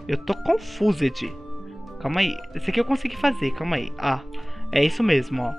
Eu tô confused. Calma aí. Esse aqui eu consegui fazer, calma aí. Ah, é isso mesmo, ó.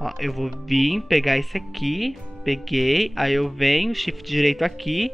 ó eu vou vir pegar esse aqui, peguei, aí eu venho, shift direito aqui.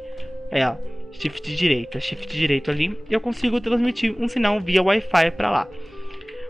É, ó shift direita, shift direito ali, eu consigo transmitir um sinal via Wi-Fi para lá.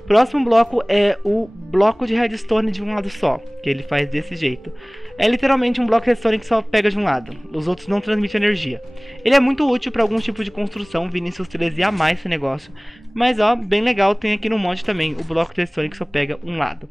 Próximo bloco é o bloco de redstone de um lado só, que ele faz desse jeito. É literalmente um bloco de redstone que só pega de um lado, os outros não transmitem energia. Ele é muito útil para algum tipo de construção, Vinicius 13 a mais esse negócio. Mas ó, bem legal, tem aqui no mod também o bloco de redstone que só pega um lado.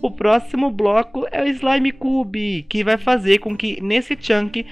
O próximo bloco é o Slime Cube, que vai fazer com que nesse chunk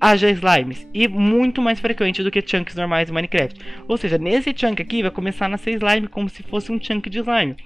haja slimes e muito mais frequente do que chunks normais do Minecraft. Ou seja, nesse chunk aqui vai começar a nascer slime como se fosse um chunk de slime.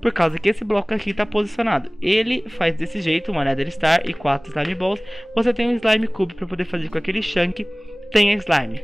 Por causa que esse bloco aqui está posicionado. Ele faz desse jeito, uma Nether Star e quatro slime balls. Você tem um slime cube para poder fazer com aquele chunk tenha slime.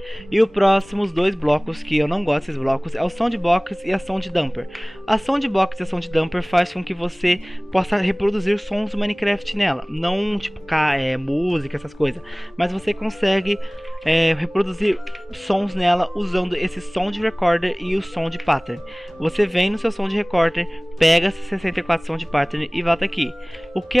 E o próximo, os dois blocos que eu não gosto desses blocos, é o Soundbox e a Sound Dumper. A Soundbox e a Sound Dumper faz com que você possa reproduzir sons do Minecraft nela. Não tipo é, música, essas coisas. Mas você consegue é, reproduzir sons nela usando esse Sound Recorder e o Sound Pattern. Você vem no seu Sound Recorder, pega esse 64 Sound Pattern e volta aqui. O que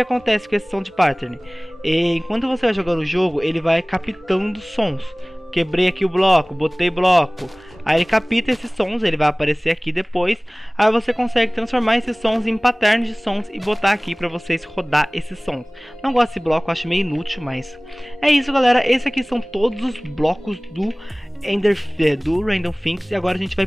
acontece com esse Sound Pattern? E, enquanto você vai jogando o jogo, ele vai captando sons. Quebrei aqui o bloco, botei bloco. Aí ele capta esses sons, ele vai aparecer aqui depois. Aí você consegue transformar esses sons em patterns de sons e botar aqui para vocês rodar esses sons. Não gosto desse bloco, acho meio inútil, mas é isso, galera. Esses aqui são todos os blocos do Ender é, do Random Things e agora a gente vai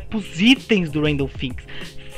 pros itens do Random Things.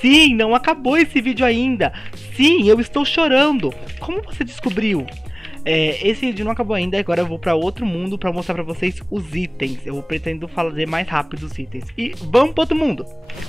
Sim, não acabou esse vídeo ainda. Sim, eu estou chorando. Como você descobriu? É, esse vídeo não acabou ainda, agora eu vou para outro mundo para mostrar para vocês os itens. Eu pretendo fazer mais rápido os itens. E vamos para outro mundo.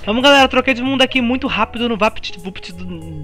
Vamos galera, troquei de mundo aqui muito rápido no Vapt Vupt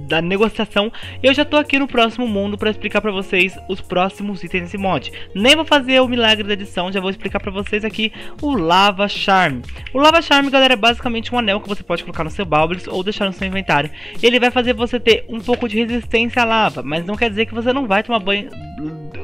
da negociação. E eu já tô aqui no próximo mundo para explicar para vocês os próximos itens desse mod. Nem vou fazer o milagre da edição, já vou explicar para vocês aqui o Lava Charm. O Lava Charm, galera, é basicamente um anel que você pode colocar no seu Baubles ou deixar no seu inventário. Ele vai fazer você ter um pouco de resistência à lava, mas não quer dizer que você não vai tomar banho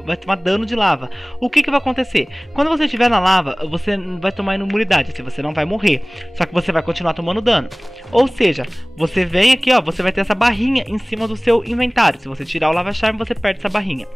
vai tomar dano de lava. O que que vai acontecer? Quando você estiver na lava, você vai tomar imunidade, assim, você não vai morrer. Só que você vai continuar tomando dano. Ou seja, você vem aqui, ó, você vai ter essa barrinha em cima do seu inventário. Se você tirar o lava charm, você perde essa barrinha.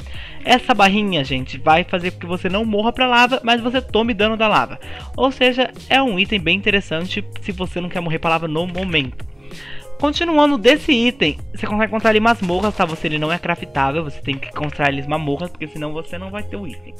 Essa barrinha, gente, vai fazer com que você não morra pra lava, mas você tome dano da lava. Ou seja, é um item bem interessante se você não quer morrer pra lava no momento. Continuando desse item, você consegue encontrar ali masmorras, tá? Você ele não é craftável, você tem que encontrar eles masmorras, porque senão você não vai ter o item.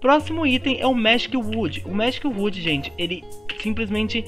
Próximo item é o Magic Wood. O Magic Wood, gente, ele simplesmente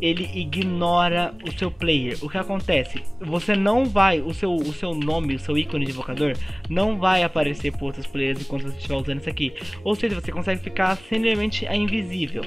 ele ignora o seu player. O que acontece? Você não vai, o seu, o seu nome, o seu ícone de invocador, não vai aparecer para outros players enquanto você estiver usando isso aqui. Ou seja, você consegue ficar simplesmente invisível.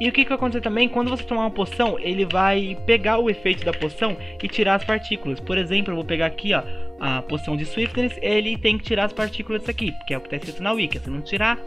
E o que, que vai acontecer também? Quando você tomar uma poção, ele vai pegar o efeito da poção e tirar as partículas. Por exemplo, eu vou pegar aqui, ó, a poção de Swiftness, ele tem que tirar as partículas aqui, que é o que está escrito na wiki. Se não tirar,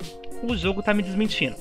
o jogo está me desmentindo.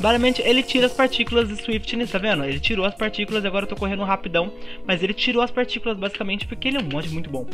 Basicamente, ele tira as partículas de Swiftness, tá vendo? Ele tirou as partículas, agora eu tô correndo rapidão. Mas ele tirou as partículas basicamente porque ele é um mod muito bom.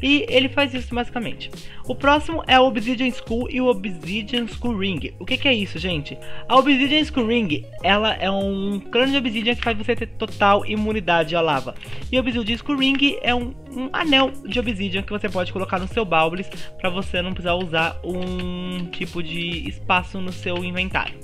E ele faz isso basicamente. O próximo é o Obsidian School e o Obsidian School Ring. O que, que é isso, gente? A Obsidian School Ring, ela é um crânio de Obsidian que faz você ter total imunidade à lava. E o Obsidian School Ring é um, um anel de Obsidian que você pode colocar no seu Baubles para você não precisar usar um tipo de espaço no seu inventário.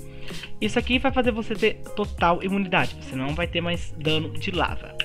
Isso aqui vai fazer você ter total imunidade, você não vai ter mais dano de lava.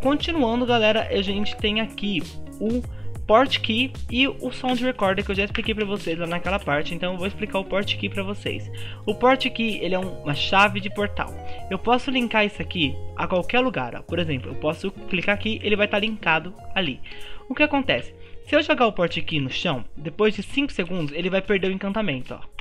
Continuando, galera, a gente tem aqui o port key e o sound recorder que eu já expliquei para vocês lá naquela parte, então eu vou explicar o port key para vocês. O port key, ele é uma chave de portal. Eu posso linkar isso aqui a qualquer lugar, ó. Por exemplo, eu posso clicar aqui, ele vai estar tá linkado ali. O que acontece? Se eu jogar o port key no chão, depois de 5 segundos, ele vai perder o encantamento, ó.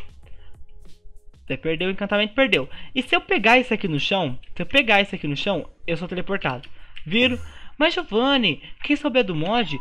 Perdeu o encantamento, perdeu. E se eu pegar isso aqui no chão, se eu pegar isso aqui no chão, eu sou teleportado. Viro. Mas Giovanni, quem souber do mod,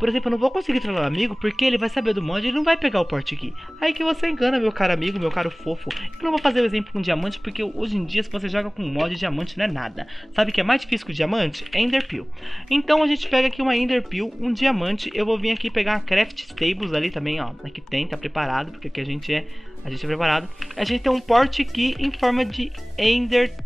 por exemplo, eu não vou conseguir trollar o amigo porque ele vai saber do mod e ele não vai pegar o porte aqui. Aí que você engana, meu caro amigo, meu caro fofo. Eu não vou fazer o exemplo com diamante porque hoje em dia se você joga com mod, diamante não é nada. Sabe que é mais difícil que o diamante? É Enderpeel. Então a gente pega aqui uma Enderpeel, um diamante. Eu vou vir aqui pegar uma Craft Stables ali também, ó. Aqui tem, tá preparado, porque aqui a gente é a gente é preparado. A gente tem um porte aqui em forma de Ender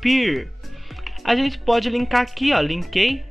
Peer. A gente pode linkar aqui, ó, linkei.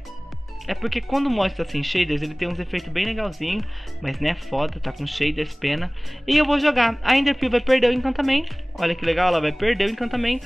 É porque quando mostra assim shaders, ele tem uns efeitos bem legalzinho, mas né, foda, tá com shaders, pena. E eu vou jogar. A Enderpeel vai perder o encantamento. Olha que legal, ela vai perder o encantamento.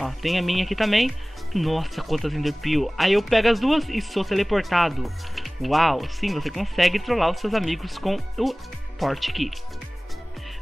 Ó, tem a minha aqui também. Nossa, quantas Enderpeel. Aí eu pego as duas e sou teleportado. Uau, sim, você consegue trollar os seus amigos com o Port Key.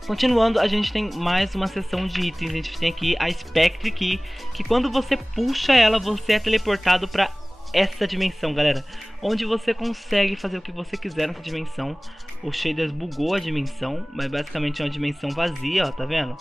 Continuando, a gente tem mais uma seção de itens. A gente tem aqui a Spectre Key, que quando você puxa ela, você é teleportado para essa dimensão, galera. Onde você consegue fazer o que você quiser nessa dimensão. O Shaders bugou a dimensão, mas basicamente é uma dimensão vazia, ó, tá vendo?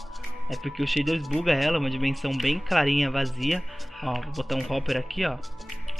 É porque o Shaders buga ela, uma dimensão bem clarinha, vazia. Ó, vou botar um hopper aqui, ó.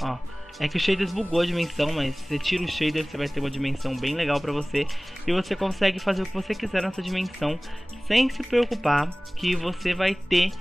Ó, é que o shaders bugou a dimensão, mas você tira o shader, você vai ter uma dimensão bem legal pra você. E você consegue fazer o que você quiser nessa dimensão, sem se preocupar que você vai ter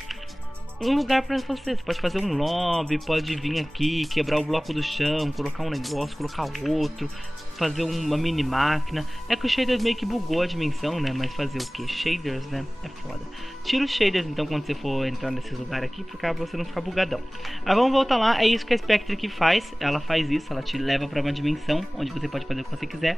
um lugar para você. Você pode fazer um lobby, pode vir aqui, quebrar o bloco do chão, colocar um negócio, colocar outro, fazer uma mini máquina. É que o shaders meio que bugou a dimensão, né? Mas fazer o que? Shaders, né? É foda. Tira os shaders então quando você for entrar nesse lugar aqui, para você não ficar bugadão. Mas vamos voltar lá, é isso que a Spectre aqui faz. Ela faz isso, ela te leva para uma dimensão onde você pode fazer o que você quiser.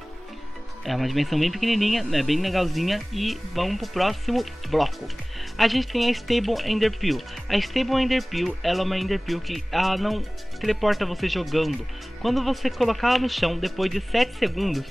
É uma dimensão bem pequenininha, né, bem legalzinha. E vamos pro próximo bloco. A gente tem a Stable Enderpeel. A Stable Enderpeel, ela é uma Enderpeel que ela não teleporta você jogando. Quando você colocar ela no chão, depois de 7 segundos,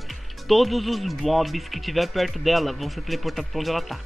todos os mobs que tiver perto dela vão ser teleportados para onde ela tá.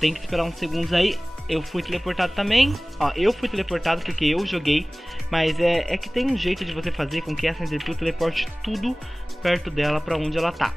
Tem que esperar uns segundos aí. Eu fui teleportado também. Ó, eu fui teleportado porque eu joguei. Mas é, é que tem um jeito de você fazer com que essa Enderpeel teleporte tudo perto dela para onde ela tá.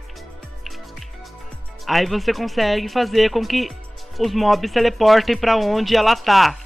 Aí você consegue fazer com que os mobs teleportem para onde ela tá.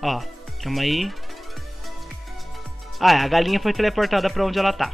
Ó, calma aí. Ah, é, a galinha foi teleportada para onde ela tá.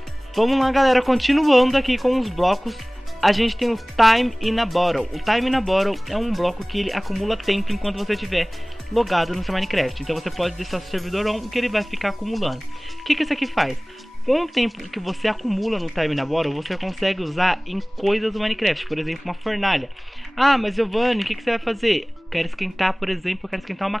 Vamos lá, galera, continuando aqui com os blocos. A gente tem o Time in a Bottle. O Time in a Bottle é um bloco que ele acumula tempo enquanto você estiver logado no seu Minecraft. Então você pode deixar o servidor on que ele vai ficar acumulando. O que, que isso aqui faz? Com o tempo que você acumula no Time Bottle, você consegue usar em coisas do Minecraft, por exemplo, uma fornalha. Ah, mas Giovanni, o que, que você vai fazer? Quero esquentar, por exemplo, quero esquentar uma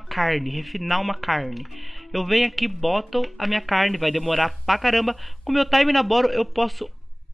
carne, refinar uma carne. Eu venho aqui, boto a minha carne, vai demorar pra caramba. Com meu Time Bottle, eu posso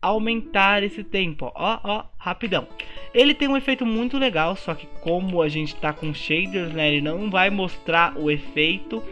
aumentar esse tempo, ó, ó, rapidão. Ele tem um efeito muito legal, só que como a gente tá com shaders, né, ele não vai mostrar o efeito.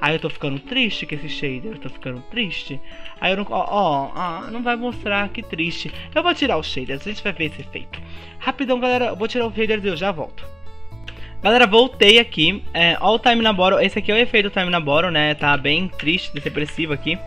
Aí eu tô ficando triste com esse shader, eu tô ficando triste. Aí eu não, ó, ó, ó, não vai mostrar, que triste. Eu vou tirar os shaders, a gente vai ver esse efeito. Rapidão, galera, eu vou tirar os shaders e eu já volto. Galera, voltei aqui, é, ó o Time na Bottle, esse aqui é o efeito do Time na Bottle, né, tá bem triste, depressivo aqui.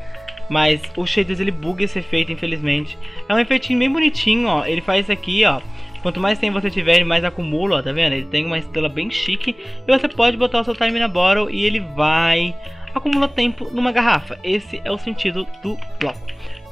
Mas o shaders ele buga esse efeito, infelizmente. É um efeitinho bem bonitinho, ó. Ele faz isso aqui, ó. Quanto mais tempo você tiver, mais acumula, ó, tá vendo? Ele tem uma estrela bem chique. E você pode botar o seu time na bottle e ele vai acumular tempo numa garrafa. Esse é o sentido do bloco.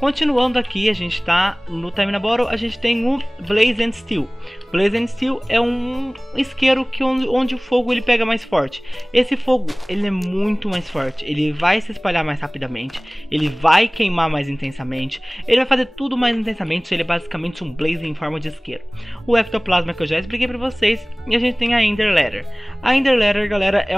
Continuando aqui, a gente está no Time Bottle, a gente tem o Blaze and Steel. Blaze and Steel é um isqueiro que onde, onde, o fogo ele pega mais forte. Esse fogo, ele é muito mais forte, ele vai se espalhar mais rapidamente, ele vai queimar mais intensamente, ele vai fazer tudo mais intensamente, ele é basicamente um Blaze em forma de isqueiro. O Ectoplasma que eu já expliquei para vocês, e a gente tem a Ender Letter. A Ender Letter, galera, é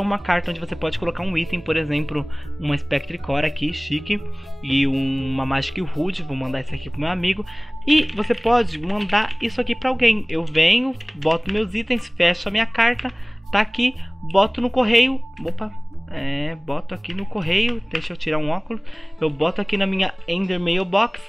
uma carta onde você pode colocar um item, por exemplo, uma Spectre Core aqui, chique, e uma Magic Hood, vou mandar isso aqui pro meu amigo. E você pode mandar isso aqui para alguém. Eu venho, boto meus itens, fecho a minha carta, tá aqui, boto no correio. Opa, é, boto aqui no correio, deixa eu tirar um óculos. Eu boto aqui na minha Ender Mailbox.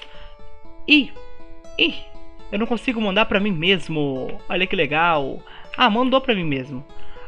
E, e eu não consigo mandar para mim mesmo. Olha que legal. Ah, mandou para mim mesmo.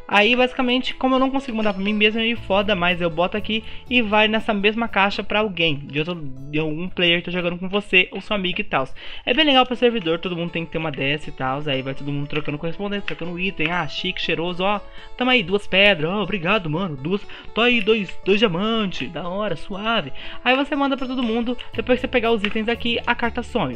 Aí, basicamente, como eu não consigo mandar pra mim mesmo, é foda, mas eu boto aqui e vai nessa mesma caixa pra alguém, de, outro, de algum player que tá jogando com você ou seu amigo e tal. É bem legal pro servidor, todo mundo tem que ter uma dessa e tal, aí vai todo mundo trocando correspondência, trocando item, ah, chique, cheiroso, ó, tamo aí, duas pedras, ó, obrigado, mano, duas, tô aí, dois, dois diamantes, da hora, suave. Aí você manda pra todo mundo, depois que você pegar os itens aqui, a carta some,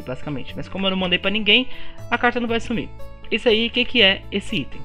basicamente. Mas como eu não mandei pra ninguém, a carta não vai sumir. Isso aí, o que, que é esse item?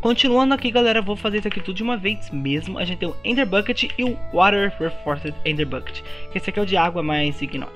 Continuando aqui, galera, vou fazer isso aqui tudo de uma vez mesmo. A gente tem o Ender Bucket e o Water Reinforced Ender Bucket. Esse aqui é o de água, mas ignora.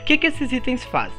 O que, que esses itens fazem?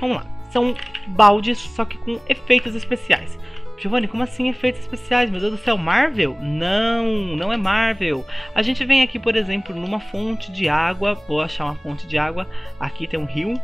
Vamos lá. São baldes, só que com efeitos especiais. Giovanni, como assim efeitos especiais? Meu Deus do céu, Marvel? Não, não é Marvel. A gente vem aqui, por exemplo, numa fonte de água. Vou achar uma fonte de água. Aqui tem um rio.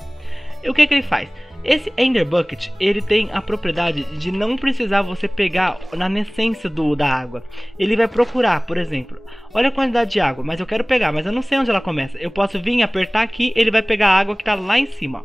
E o que, que ele faz? Esse Ender Bucket, ele tem a propriedade de não precisar você pegar na essência do, da água. Ele vai procurar, por exemplo, olha a quantidade de água, mas eu quero pegar, mas eu não sei onde ela começa. Eu posso vir apertar aqui, ele vai pegar a água que está lá em cima.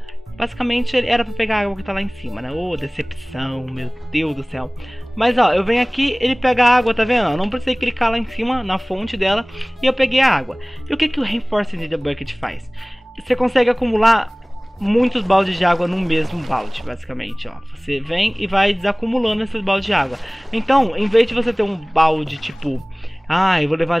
Basicamente, ele era para pegar a água que está lá em cima, né? Ô, oh, decepção, meu Deus do céu. Mas ó, eu venho aqui, ele pega a água, tá vendo? Eu não precisei clicar lá em cima, na fonte dela, e eu peguei a água. E o que, que o Reinforced Ender Bucket faz? Você consegue acumular muitos baldes de água no mesmo balde, basicamente, ó. Você vem e vai desacumulando esses baldes de água. Então, em vez de você ter um balde tipo, ah, eu vou levar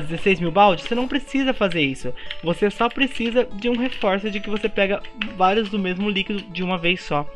16 mil baldes, você não precisa fazer isso. Você só precisa de um reforço de que você pega vários do mesmo líquido de uma vez só.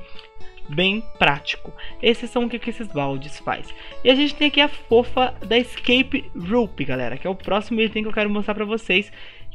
Bem prático. Esses são o que, esses baldes faz. E a gente tem aqui a fofa da Escape Rope, galera, que é o próximo item que eu quero mostrar pra vocês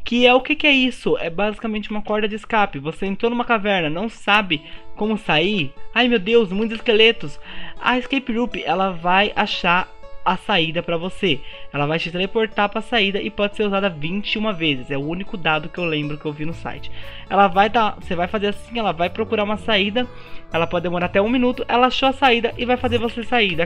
que é o que, que, é isso? É basicamente uma corda de escape. Você entrou numa caverna, não sabe como sair. Ai meu Deus, muitos esqueletos. A escape rope ela vai achar a saída para você. Ela vai te teleportar para a saída e pode ser usada 21 vezes. É o único dado que eu lembro que eu vi no site. Ela vai dar, você vai fazer assim, ela vai procurar uma saída. Ela pode demorar até um minuto. Ela achou a saída e vai fazer você sair da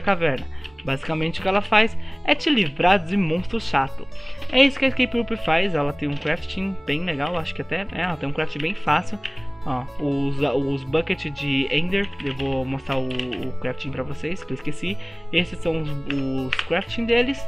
caverna. Basicamente o que ela faz é te livrar de monstro chato. É isso que a Escape Rope faz, ela tem um crafting bem legal, acho que até, é, ela tem um crafting bem fácil. Ó, os, os bucket de Ender, eu vou mostrar o, o crafting pra vocês, que eu esqueci. Esses são os, os crafting deles.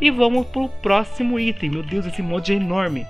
E vamos pro próximo item, meu Deus, esse mod é enorme.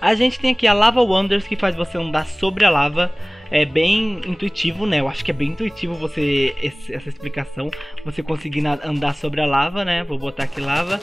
A gente tem aqui a Lava Wonders, que faz você andar sobre a lava é bem intuitivo, né? Eu acho que é bem intuitivo você esse, essa explicação, você conseguir andar sobre a lava, né? Vou botar aqui lava.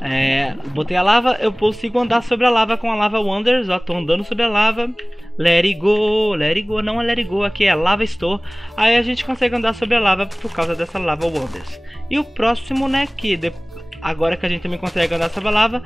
É, botei a lava, eu consigo andar sobre a lava com a Lava Wonders, ó, tô andando sobre a lava. Let it go, let it go, não é let it go, aqui é Lava Store. Aí a gente consegue andar sobre a lava por causa dessa Lava Wonders. E o próximo, né, que de, agora que a gente também consegue andar sobre a lava,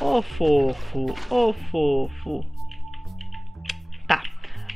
Ô oh, fofo, ô oh, fofo. Tá.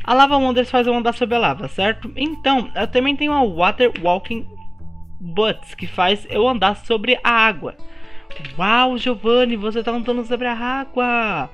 A Lava Wonders faz eu andar sobre a lava, certo? Então, eu também tenho a Water Walking Butts, que faz eu andar sobre a água. Uau, Giovanni, você tá andando sobre a água!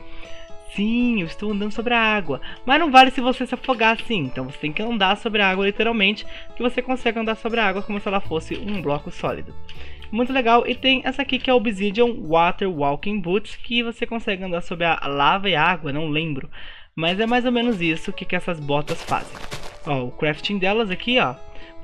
Sim, eu estou andando sobre a água. Mas não vale se você se afogar assim. Então você tem que andar sobre a água literalmente. Que você consegue andar sobre a água como se ela fosse um bloco sólido. Muito legal. E tem essa aqui que é a Obsidian Water Walking Boots. Que você consegue andar sobre a lava e a água, não lembro. Mas é mais ou menos isso que, que essas botas fazem. Ó, o crafting delas aqui, ó.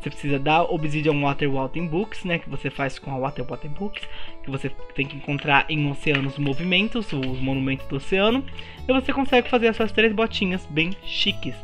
Você precisa da Obsidian Water Walking Books, né? Que você faz com a Water Walking Books. Que você tem que encontrar em oceanos movimentos, os monumentos do oceano. E você consegue fazer essas três botinhas bem chiques.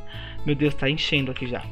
Meu Deus, tá enchendo aqui já.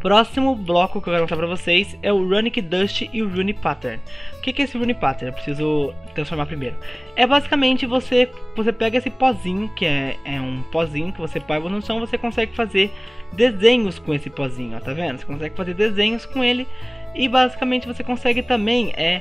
Próximo bloco que eu quero mostrar pra vocês é o Runic Dust e o Rune Pattern. O que é esse Rune Pattern? Eu preciso transformar primeiro. É basicamente você você pega esse pozinho, que é, é um pozinho que você põe no chão, você consegue fazer desenhos com esse pozinho, ó, tá vendo? Você consegue fazer desenhos com ele e basicamente você consegue também é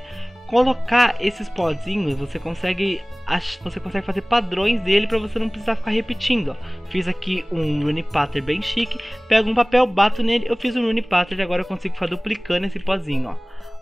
colocar esses pozinhos, você consegue você consegue fazer padrões dele para você não precisar ficar repetindo. Ó. Fiz aqui um Rune Pattern bem chique, pego um papel, bato nele, eu fiz um Rune Pattern e agora eu consigo ficar duplicando esse pozinho, ó.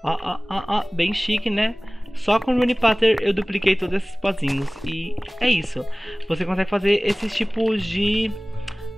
Ó, ó, ó, ó, bem chique, né? Só com o Rune Pattern eu dupliquei todos esses pozinhos e é isso. Você consegue fazer esses tipos de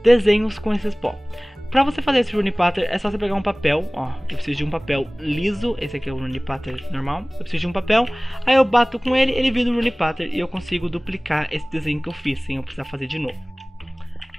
desenhos com esses pó. Pra você fazer esse Rune Pattern é só você pegar um papel, ó, eu preciso de um papel liso, esse aqui é o Rune Pattern normal, eu preciso de um papel, aí eu bato com ele, ele vira o Rune Pattern e eu consigo duplicar esse desenho que eu fiz, sem eu precisar fazer de novo.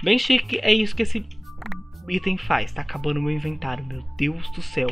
Bem chique, é isso que esse item faz, tá acabando o meu inventário, meu Deus do céu.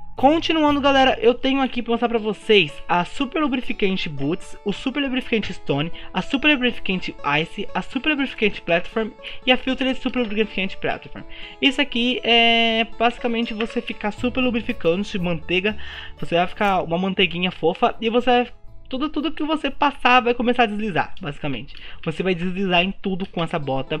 Continuando, galera, eu tenho aqui para mostrar para vocês a Super Lubrificante Boots, o Super Lubrificante Stone, a Super Lubrificante Ice, a Super Lubrificante Platform e a Filtered Super Lubrificante Platform. Isso aqui é basicamente você ficar super lubrificando de manteiga, você vai ficar uma manteiguinha fofa e você vai tudo, tudo que você passar vai começar a deslizar, basicamente. Você vai deslizar em tudo com essa bota.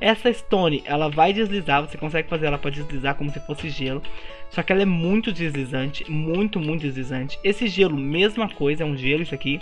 Essa Stone, ela vai deslizar, você consegue fazer ela para deslizar como se fosse gelo. Só que ela é muito deslizante, muito, muito deslizante. Esse gelo, mesma coisa, é um gelo isso aqui.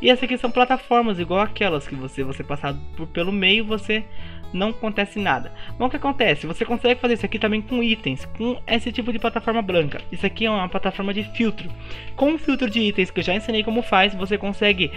E essa aqui são plataformas, igual aquelas que você, você passar por, pelo meio, você não acontece nada. O que acontece? Você consegue fazer isso aqui também com itens, com esse tipo de plataforma branca. Isso aqui é uma plataforma de filtro. Com o filtro de itens que eu já ensinei como faz, você consegue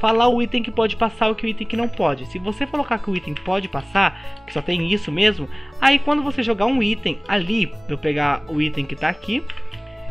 falar o item que pode passar e o que o item que não pode. Se você colocar que o item pode passar, que só tem isso mesmo, aí quando você jogar um item ali, eu pegar o item que tá aqui,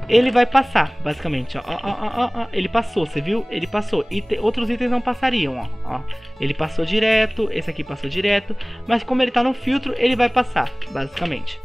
ele vai passar, basicamente, ó, ó, ó, ó, ele passou, você viu? Ele passou, e outros itens não passariam, ó, ó, ele passou direto, esse aqui passou direto, mas como ele tá no filtro, ele vai passar, basicamente.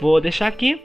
Vou deixar aqui,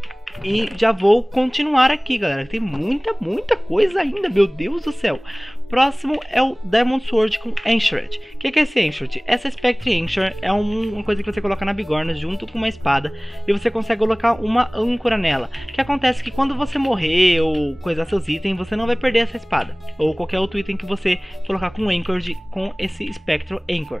e já vou continuar aqui, galera. Tem muita, muita coisa ainda, meu Deus do céu. Próximo é o Diamond Sword com Ancient. O que, que, é esse Ancient? Essa Spectre Ancient é um, uma coisa que você coloca na bigorna junto com uma espada e você consegue colocar uma âncora nela. Que acontece que quando você morrer ou coisar seus itens, você não vai perder essa espada ou qualquer outro item que você colocar com Anchored com esse Spectro Anchor.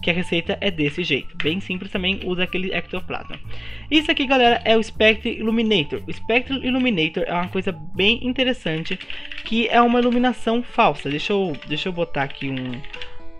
Que a receita é desse jeito, bem simples também, usa aquele Ectoplasma. Isso aqui, galera, é o Spectre Illuminator. O Spectre Illuminator é uma coisa bem interessante que é uma iluminação falsa deixa eu, deixa eu botar aqui um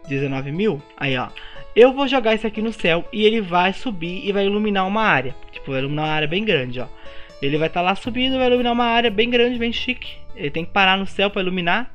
19 mil. Aí, ó. Eu vou jogar isso aqui no céu e ele vai subir e vai iluminar uma área. Tipo, vai iluminar uma área bem grande, ó. Ele vai estar tá lá subindo e vai iluminar uma área bem grande, bem chique. Ele tem que parar no céu para iluminar.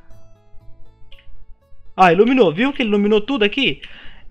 Ó, iluminou. Viu que ele iluminou tudo aqui?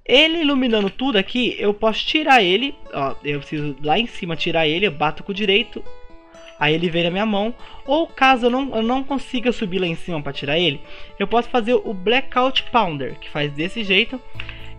Ele iluminando tudo aqui, eu posso tirar ele. Ó, eu preciso lá em cima tirar ele. Eu bato com o direito aí ele vem na minha mão. Ou caso eu não, eu não consiga subir lá em cima para tirar ele, eu posso fazer o Blackout Pounder, que faz desse jeito.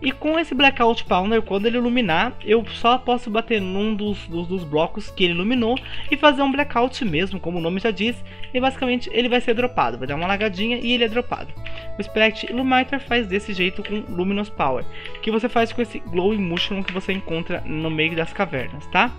E com esse Blackout Pounder, quando ele iluminar, eu só posso bater num dos, dos, dos, blocos que ele iluminou e fazer um Blackout mesmo, como o nome já diz. E basicamente ele vai ser dropado, vai dar uma lagadinha e ele é dropado. O Spect Illuminator faz desse jeito com Luminous Power, que você faz com esse Glowing Mushroom que você encontra no meio das cavernas, tá?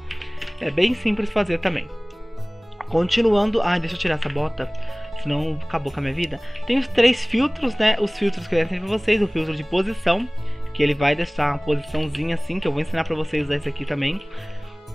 É bem simples fazer também. Continuando. Ah, deixa eu tirar essa bota. Senão acabou com a minha vida. Tem os três filtros, né? Os filtros que eu ensinei pra vocês. O filtro de posição. Que ele vai deixar uma posiçãozinha assim. Que eu vou ensinar pra vocês usar esse aqui também.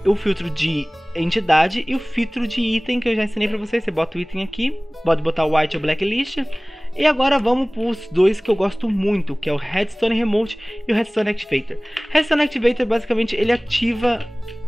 O filtro de entidade. E o filtro de item que eu já ensinei pra vocês. Você bota o item aqui. Pode botar o white ou blacklist. E agora vamos para os dois que eu gosto muito, que é o Redstone Remote e o Redstone Activator. Redstone Activator basicamente ele ativa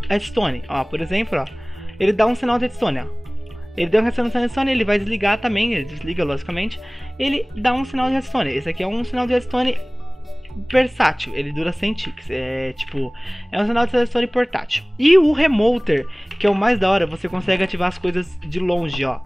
Redstone, ó, por exemplo, ó, ele dá um sinal de ó. Ele deu um sinal de redstone, ele vai desligar também, ele desliga logicamente. Ele dá um sinal de redstone. Esse aqui é um sinal de redstone versátil, ele dura 100 ticks. É tipo, é um sinal de redstone portátil. E o remoter, que é o mais da hora, você consegue ativar as coisas de longe, ó.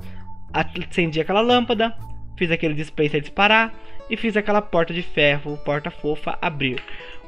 Acendi aquela lâmpada, fiz aquele dispenser disparar e fiz aquela porta de ferro, porta fofa abrir.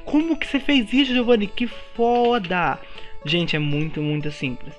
Como que você fez isso, Giovanni? Que foda! Gente, é muito, muito simples.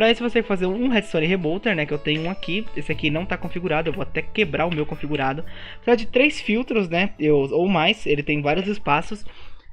Para isso você fazer um Redstone Remoter, né, que eu tenho um aqui. Esse aqui não está configurado, eu vou até quebrar o meu configurado. Precisa de três filtros, né, eu, ou mais, ele tem vários espaços.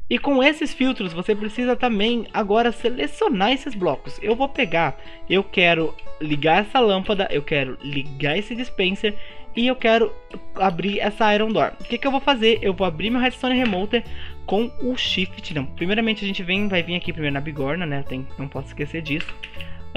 E com esses filtros você precisa também agora selecionar esses blocos. Eu vou pegar, eu quero ligar essa lâmpada, eu quero ligar esse dispenser e eu quero abrir essa Iron Door. O que, que eu vou fazer? Eu vou abrir meu Redstone Remoter com o Shift. Não, primeiramente a gente vem, vai vir aqui primeiro na bigorna, né? Tem, não posso esquecer disso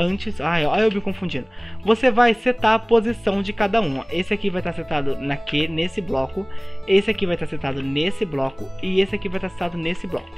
antes. Olha eu me confundindo. Você vai setar a posição de cada um. Esse aqui vai estar setado naque, nesse bloco. Esse aqui vai estar setado nesse bloco. E esse aqui vai estar setado nesse bloco.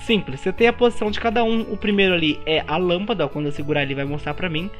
Simples, você tem a posição de cada um. O primeiro ali é a lâmpada. Quando eu segurar ele vai mostrar pra mim.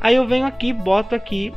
Aí eu venho aqui, boto aqui,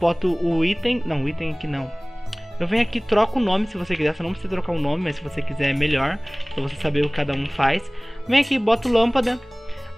boto o item. Não, o item aqui não. Eu venho aqui, troco o nome se você quiser. Você não precisa trocar o nome, mas se você quiser é melhor. Pra você saber o que cada um faz. Vem aqui, boto lâmpada.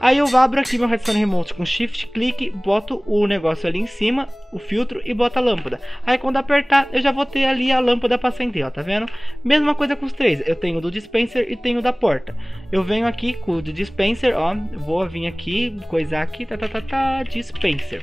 Aí eu abro aqui meu Redstone Remote com Shift, clique, boto o negócio ali em cima, o filtro e boto a lâmpada. Aí quando apertar, eu já vou ter ali a lâmpada para acender, ó, tá vendo? Mesma coisa com os três, eu tenho do dispenser e tenho da porta. Eu venho aqui com o do dispenser, ó, vou vir aqui, coisar aqui, tá, tá, tá, tá, dispenser.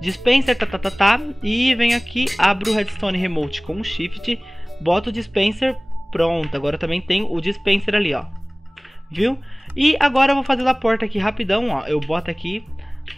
Dispenser, tá, tá, tá, tá, e venho aqui, abro o Redstone Remote com Shift, boto o dispenser, pronto, agora também tem o dispenser ali, ó viu? E agora eu vou fazer a porta aqui rapidão, ó. Eu boto aqui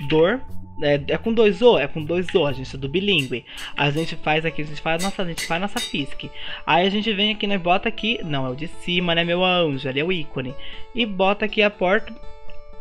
dor. É, é com dois O? É com dois O, a gente é do bilíngue. A gente faz aqui, a gente faz nossa, a gente faz nossa FISC. Aí a gente vem aqui, né, bota aqui, não, é o de cima, né, meu anjo, ali é o ícone. E bota aqui a porta.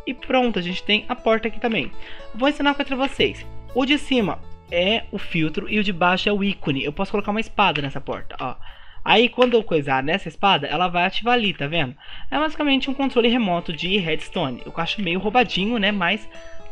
E pronto, a gente tem a porta aqui também. Vou ensinar para vocês. O de cima é o filtro e o de baixo é o ícone. Eu posso colocar uma espada nessa porta, ó. Aí quando eu coisar nessa espada, ela vai ativar ali, tá vendo? É basicamente um controle remoto de redstone. Eu acho meio roubadinho, né? Mas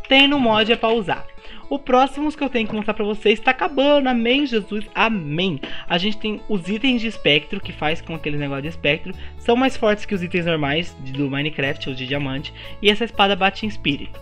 tem no mod é pra usar. O próximo que eu tenho que mostrar pra vocês está acabando, amém Jesus, amém. A gente tem os itens de espectro, que faz com aquele negócio de espectro, são mais fortes que os itens normais do Minecraft ou de diamante, e essa espada bate em espírito.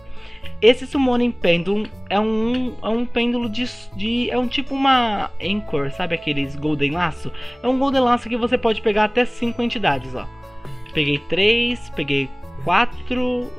Esse Summoning Pendulum é um, é um pêndulo de, de. É um tipo uma Anchor, sabe aqueles Golden Laço? É um Golden Laço que você pode pegar até 5 entidades, ó. Peguei 3, peguei 4.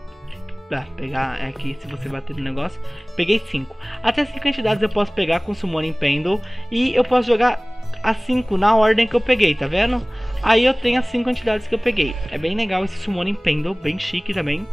Ah, pegar aqui se você bater no negócio. Peguei 5. Até 5 entidades eu posso pegar com Summoning Pendulum. E eu posso jogar as 5 na ordem que eu peguei, tá vendo? Aí eu tenho as 5 entidades que eu peguei. É bem legal esse Summoning Pendulum, bem chique também.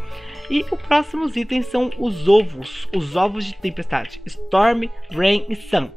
E os próximos itens são os ovos, os ovos de tempestade, Storm, Rain e Sun.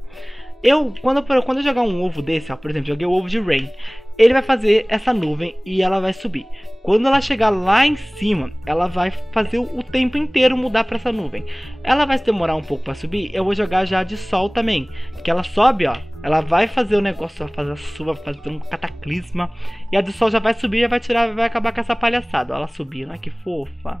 Eu, quando, quando eu jogar um ovo desse, ó, por exemplo, joguei o ovo de Rain, ele vai fazer essa nuvem e ela vai subir. Quando ela chegar lá em cima, ela vai fazer o tempo inteiro mudar para essa nuvem. Ela vai demorar um pouco para subir. Eu vou jogar já de sol também, que ela sobe, ó. Ela vai fazer o negócio, vai fazer a sua, vai fazer um cataclisma. E a do sol já vai subir, já vai tirar, vai acabar com essa palhaçada. Ó, ela subindo, olha que fofa.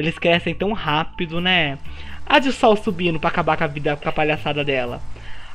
Eles crescem tão rápido, né? A de sol subindo para acabar com a vida, com a palhaçada dela.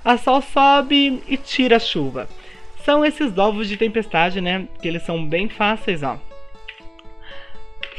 A sol sobe e tira a chuva. São esses ovos de tempestade, né? Que eles são bem fáceis, ó.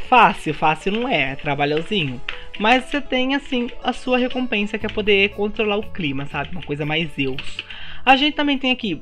Fácil, fácil não é, é trabalhosinho. Mas você tem, assim, a sua recompensa que é poder controlar o clima, sabe? Uma coisa mais Zeus. A gente também tem aqui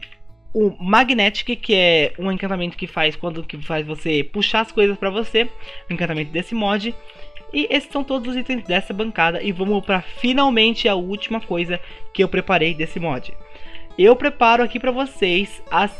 o Magnetic, que é um encantamento que faz quando que faz você puxar as coisas para você. O encantamento desse mod. E esses são todos os itens dessa bancada e vamos para finalmente a última coisa que eu preparei desse mod. Eu preparo aqui para vocês as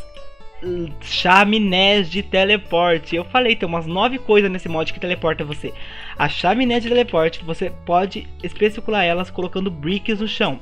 chaminés de teleporte. Eu falei, tem umas nove coisas nesse mod que teleporta você. A chaminé de teleporte, você pode especular elas colocando bricks no chão.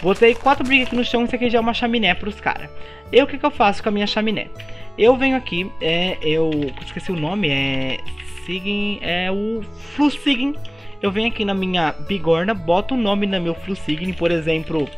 Botei quatro bricks aqui no chão, isso aqui já é uma chaminé para os caras. Eu, o que, que eu faço com a minha chaminé? Eu venho aqui, é, eu esqueci o nome, é Sigin é o Flusign. Eu venho aqui na minha bigorna, boto o nome no meu Flusign, por exemplo,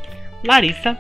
Larissa.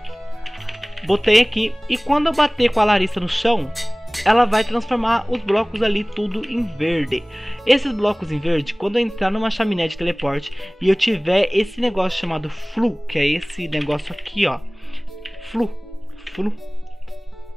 Botei aqui. E quando eu bater com a Larissa no chão, ela vai transformar os blocos ali tudo em verde. Esses blocos em verde, quando eu entrar numa chaminé de teleporte e eu tiver esse negócio chamado flu, que é esse negócio aqui, ó. Flu, flu.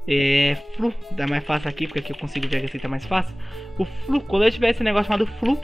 É, flu, dá mais fácil aqui, porque aqui eu consigo ver assim tá mais fácil. O flu, quando eu tiver esse negócio chamado flu,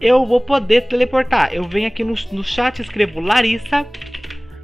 eu vou poder teleportar. Eu venho aqui no, no chat, escrevo Larissa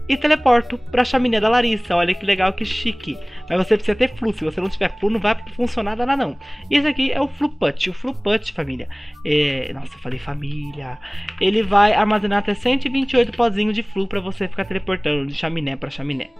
e teleporto pra chaminé da Larissa. Olha que legal, que chique. Mas você precisa ter flu. Se você não tiver flu, não vai funcionar nada não. Esse aqui é o Fluput. O Fluput, família. É... Nossa, eu falei família. Ele vai armazenar até 128 pozinhos de flu pra você ficar teleportando de chaminé pra chaminé.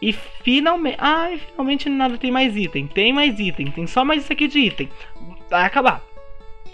E finalmente... Ai, finalmente nada tem mais item. Tem mais item. Tem só mais isso aqui de item. Vai acabar.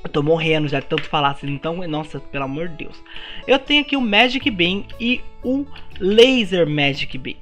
Eu tô morrendo já de tanto falar assim, então, nossa, pelo amor de Deus. Eu tenho aqui o Magic Bean e o Laser Magic Bean.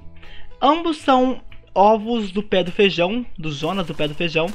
Ambos são ovos do pé do feijão, dos zonas do pé do feijão.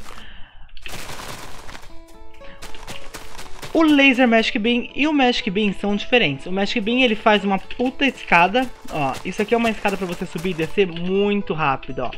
O Laser Magic Bean e o Magic Bean são diferentes. O Magic Bean ele faz uma puta escada. Ó, isso aqui é uma escada para você subir e descer muito rápido, ó.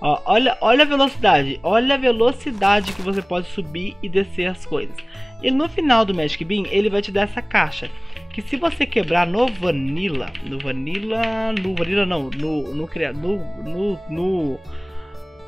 Ó, olha, olha a velocidade, olha a velocidade que você pode subir e descer as coisas. E no final do Magic Bean, ele vai te dar essa caixa. Que se você quebrar no Vanilla, no Vanilla, no Vanilla não, no, no, no, no, no,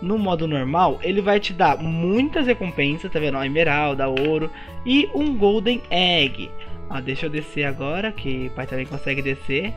no modo normal, ele vai te dar muitas recompensas, tá vendo? Ó, Emeralda, ouro e um Golden Egg. Ó, deixa eu descer agora, que o pai também consegue descer.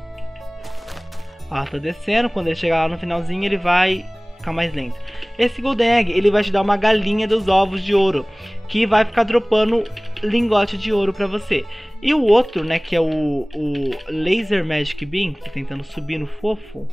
Ó, tá descendo, quando ele chegar lá no finalzinho, ele vai ficar mais lento. Esse Golden Egg, ele vai te dar uma galinha dos ovos de ouro, que vai ficar dropando lingote de ouro pra você. E o outro, né, que é o, o Laser Magic Beam, tá tentando subir no fofo.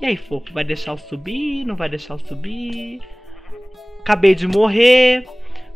E aí, fofo, vai deixar eu subir? Não vai deixar eu subir? Acabei de morrer.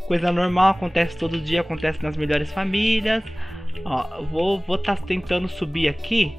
Coisa normal, acontece todo dia, acontece nas melhores famílias. Ó, vou vou tá tentando subir aqui.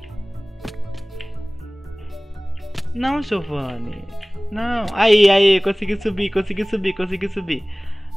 Não, Giovanni. Não. Aí, aí, consegui subir, consegui subir, consegui subir.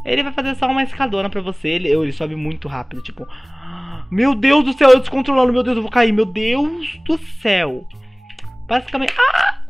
Ele vai fazer só uma escadona pra você. Ele, ele sobe muito rápido, tipo. Meu Deus do céu, eu descontrolando, meu Deus, eu vou cair, meu Deus do céu. Basicamente. Ah!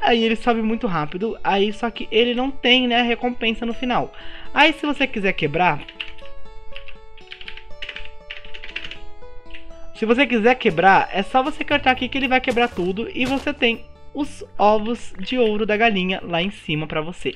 Aí ele sobe muito rápido. Aí só que ele não tem, né, recompensa no final. Aí se você quiser quebrar. Se você quiser quebrar, é só você cortar aqui que ele vai quebrar tudo. E você tem os ovos de ouro da galinha lá em cima para você.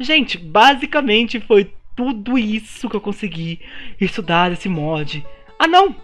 Gente, basicamente foi tudo isso que eu consegui estudar desse mod. Ah não!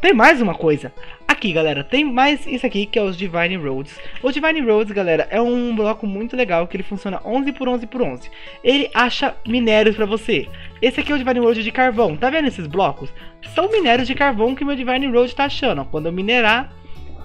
Tem mais uma coisa. Aqui, galera, tem mais isso aqui que é os Divine Roads. O Divine Roads, galera, é um bloco muito legal que ele funciona 11 por 11 por 11. Ele acha minérios pra você. Esse aqui é o Divine Road de carvão. Tá vendo esses blocos? São minérios de carvão que meu Divine Road tá achando. Quando eu minerar,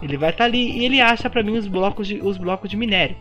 ele vai estar tá ali e ele acha para mim os blocos, de, os blocos de minério.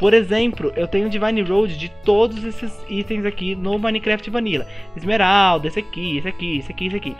Por exemplo, eu tenho Divine Road de todos esses itens aqui no Minecraft Vanilla. Esmeralda, esse aqui, esse aqui, esse aqui, esse aqui.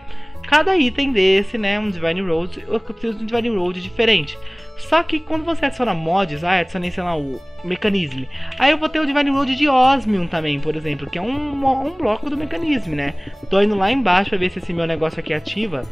Cada item desse, né, um Divine Road, eu preciso de um Divine Road diferente. Só que quando você adiciona mods, ah, adicionei, sei lá, o mecanismo. Aí eu vou ter o Divine Road de Osmium também, por exemplo, que é um, um bloco do mecanismo, né? Tô indo lá embaixo pra ver se esse meu negócio aqui ativa.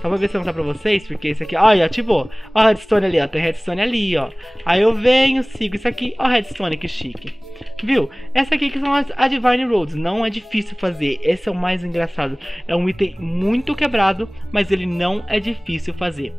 Só pra ver se eu mostrar pra vocês, porque esse aqui, olha, ativou. Ó redstone ali, ó, tem redstone ali, ó. Aí eu venho, sigo isso aqui, ó redstone, que chique. Viu? Essa aqui que são as a Divine Roads, não é difícil fazer, esse é o mais engraçado. É um item muito quebrado, mas ele não é difícil fazer.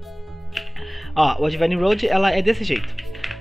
Ó, o Divine Road, ela é desse jeito.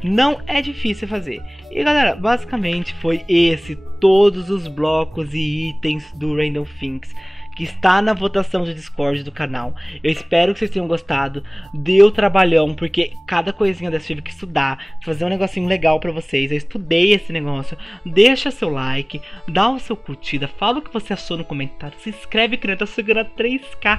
Não é difícil fazer. E galera, basicamente foi esse todos os blocos e itens do Random Things que está na votação do Discord do canal. Eu espero que vocês tenham gostado. Deu trabalhão, porque cada coisinha dessa tive que estudar, fazer um negocinho legal para vocês. Eu estudei esse negócio. Deixa seu like, dá o seu curtida, fala o que você achou no comentário, se inscreve que eu tô chegando a 3k.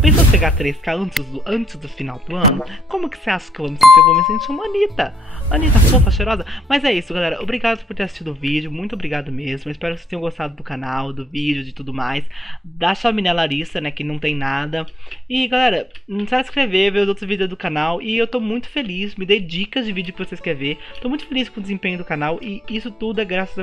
Pensa em chegar a 3k antes do, antes do final do ano? Como que você acha que eu vou me sentir? Eu vou me sentir uma Anitta. Anitta fofa, cheirosa. Mas é isso, galera. Obrigado por ter assistido o vídeo. Muito obrigado mesmo. espero que vocês tenham gostado do canal, do vídeo, de tudo mais. Da chaminé a Larissa, né, que não tem nada. E galera, não se inscrever, ver os outros vídeos do canal. E eu tô muito feliz, me dê dicas de vídeo que vocês querem ver. Tô muito feliz com o desempenho do canal e isso tudo é graças a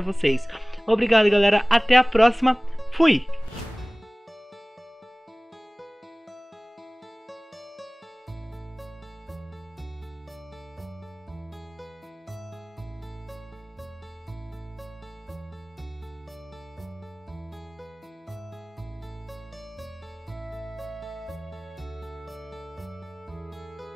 vocês. Obrigado, galera. Até a próxima. Fui!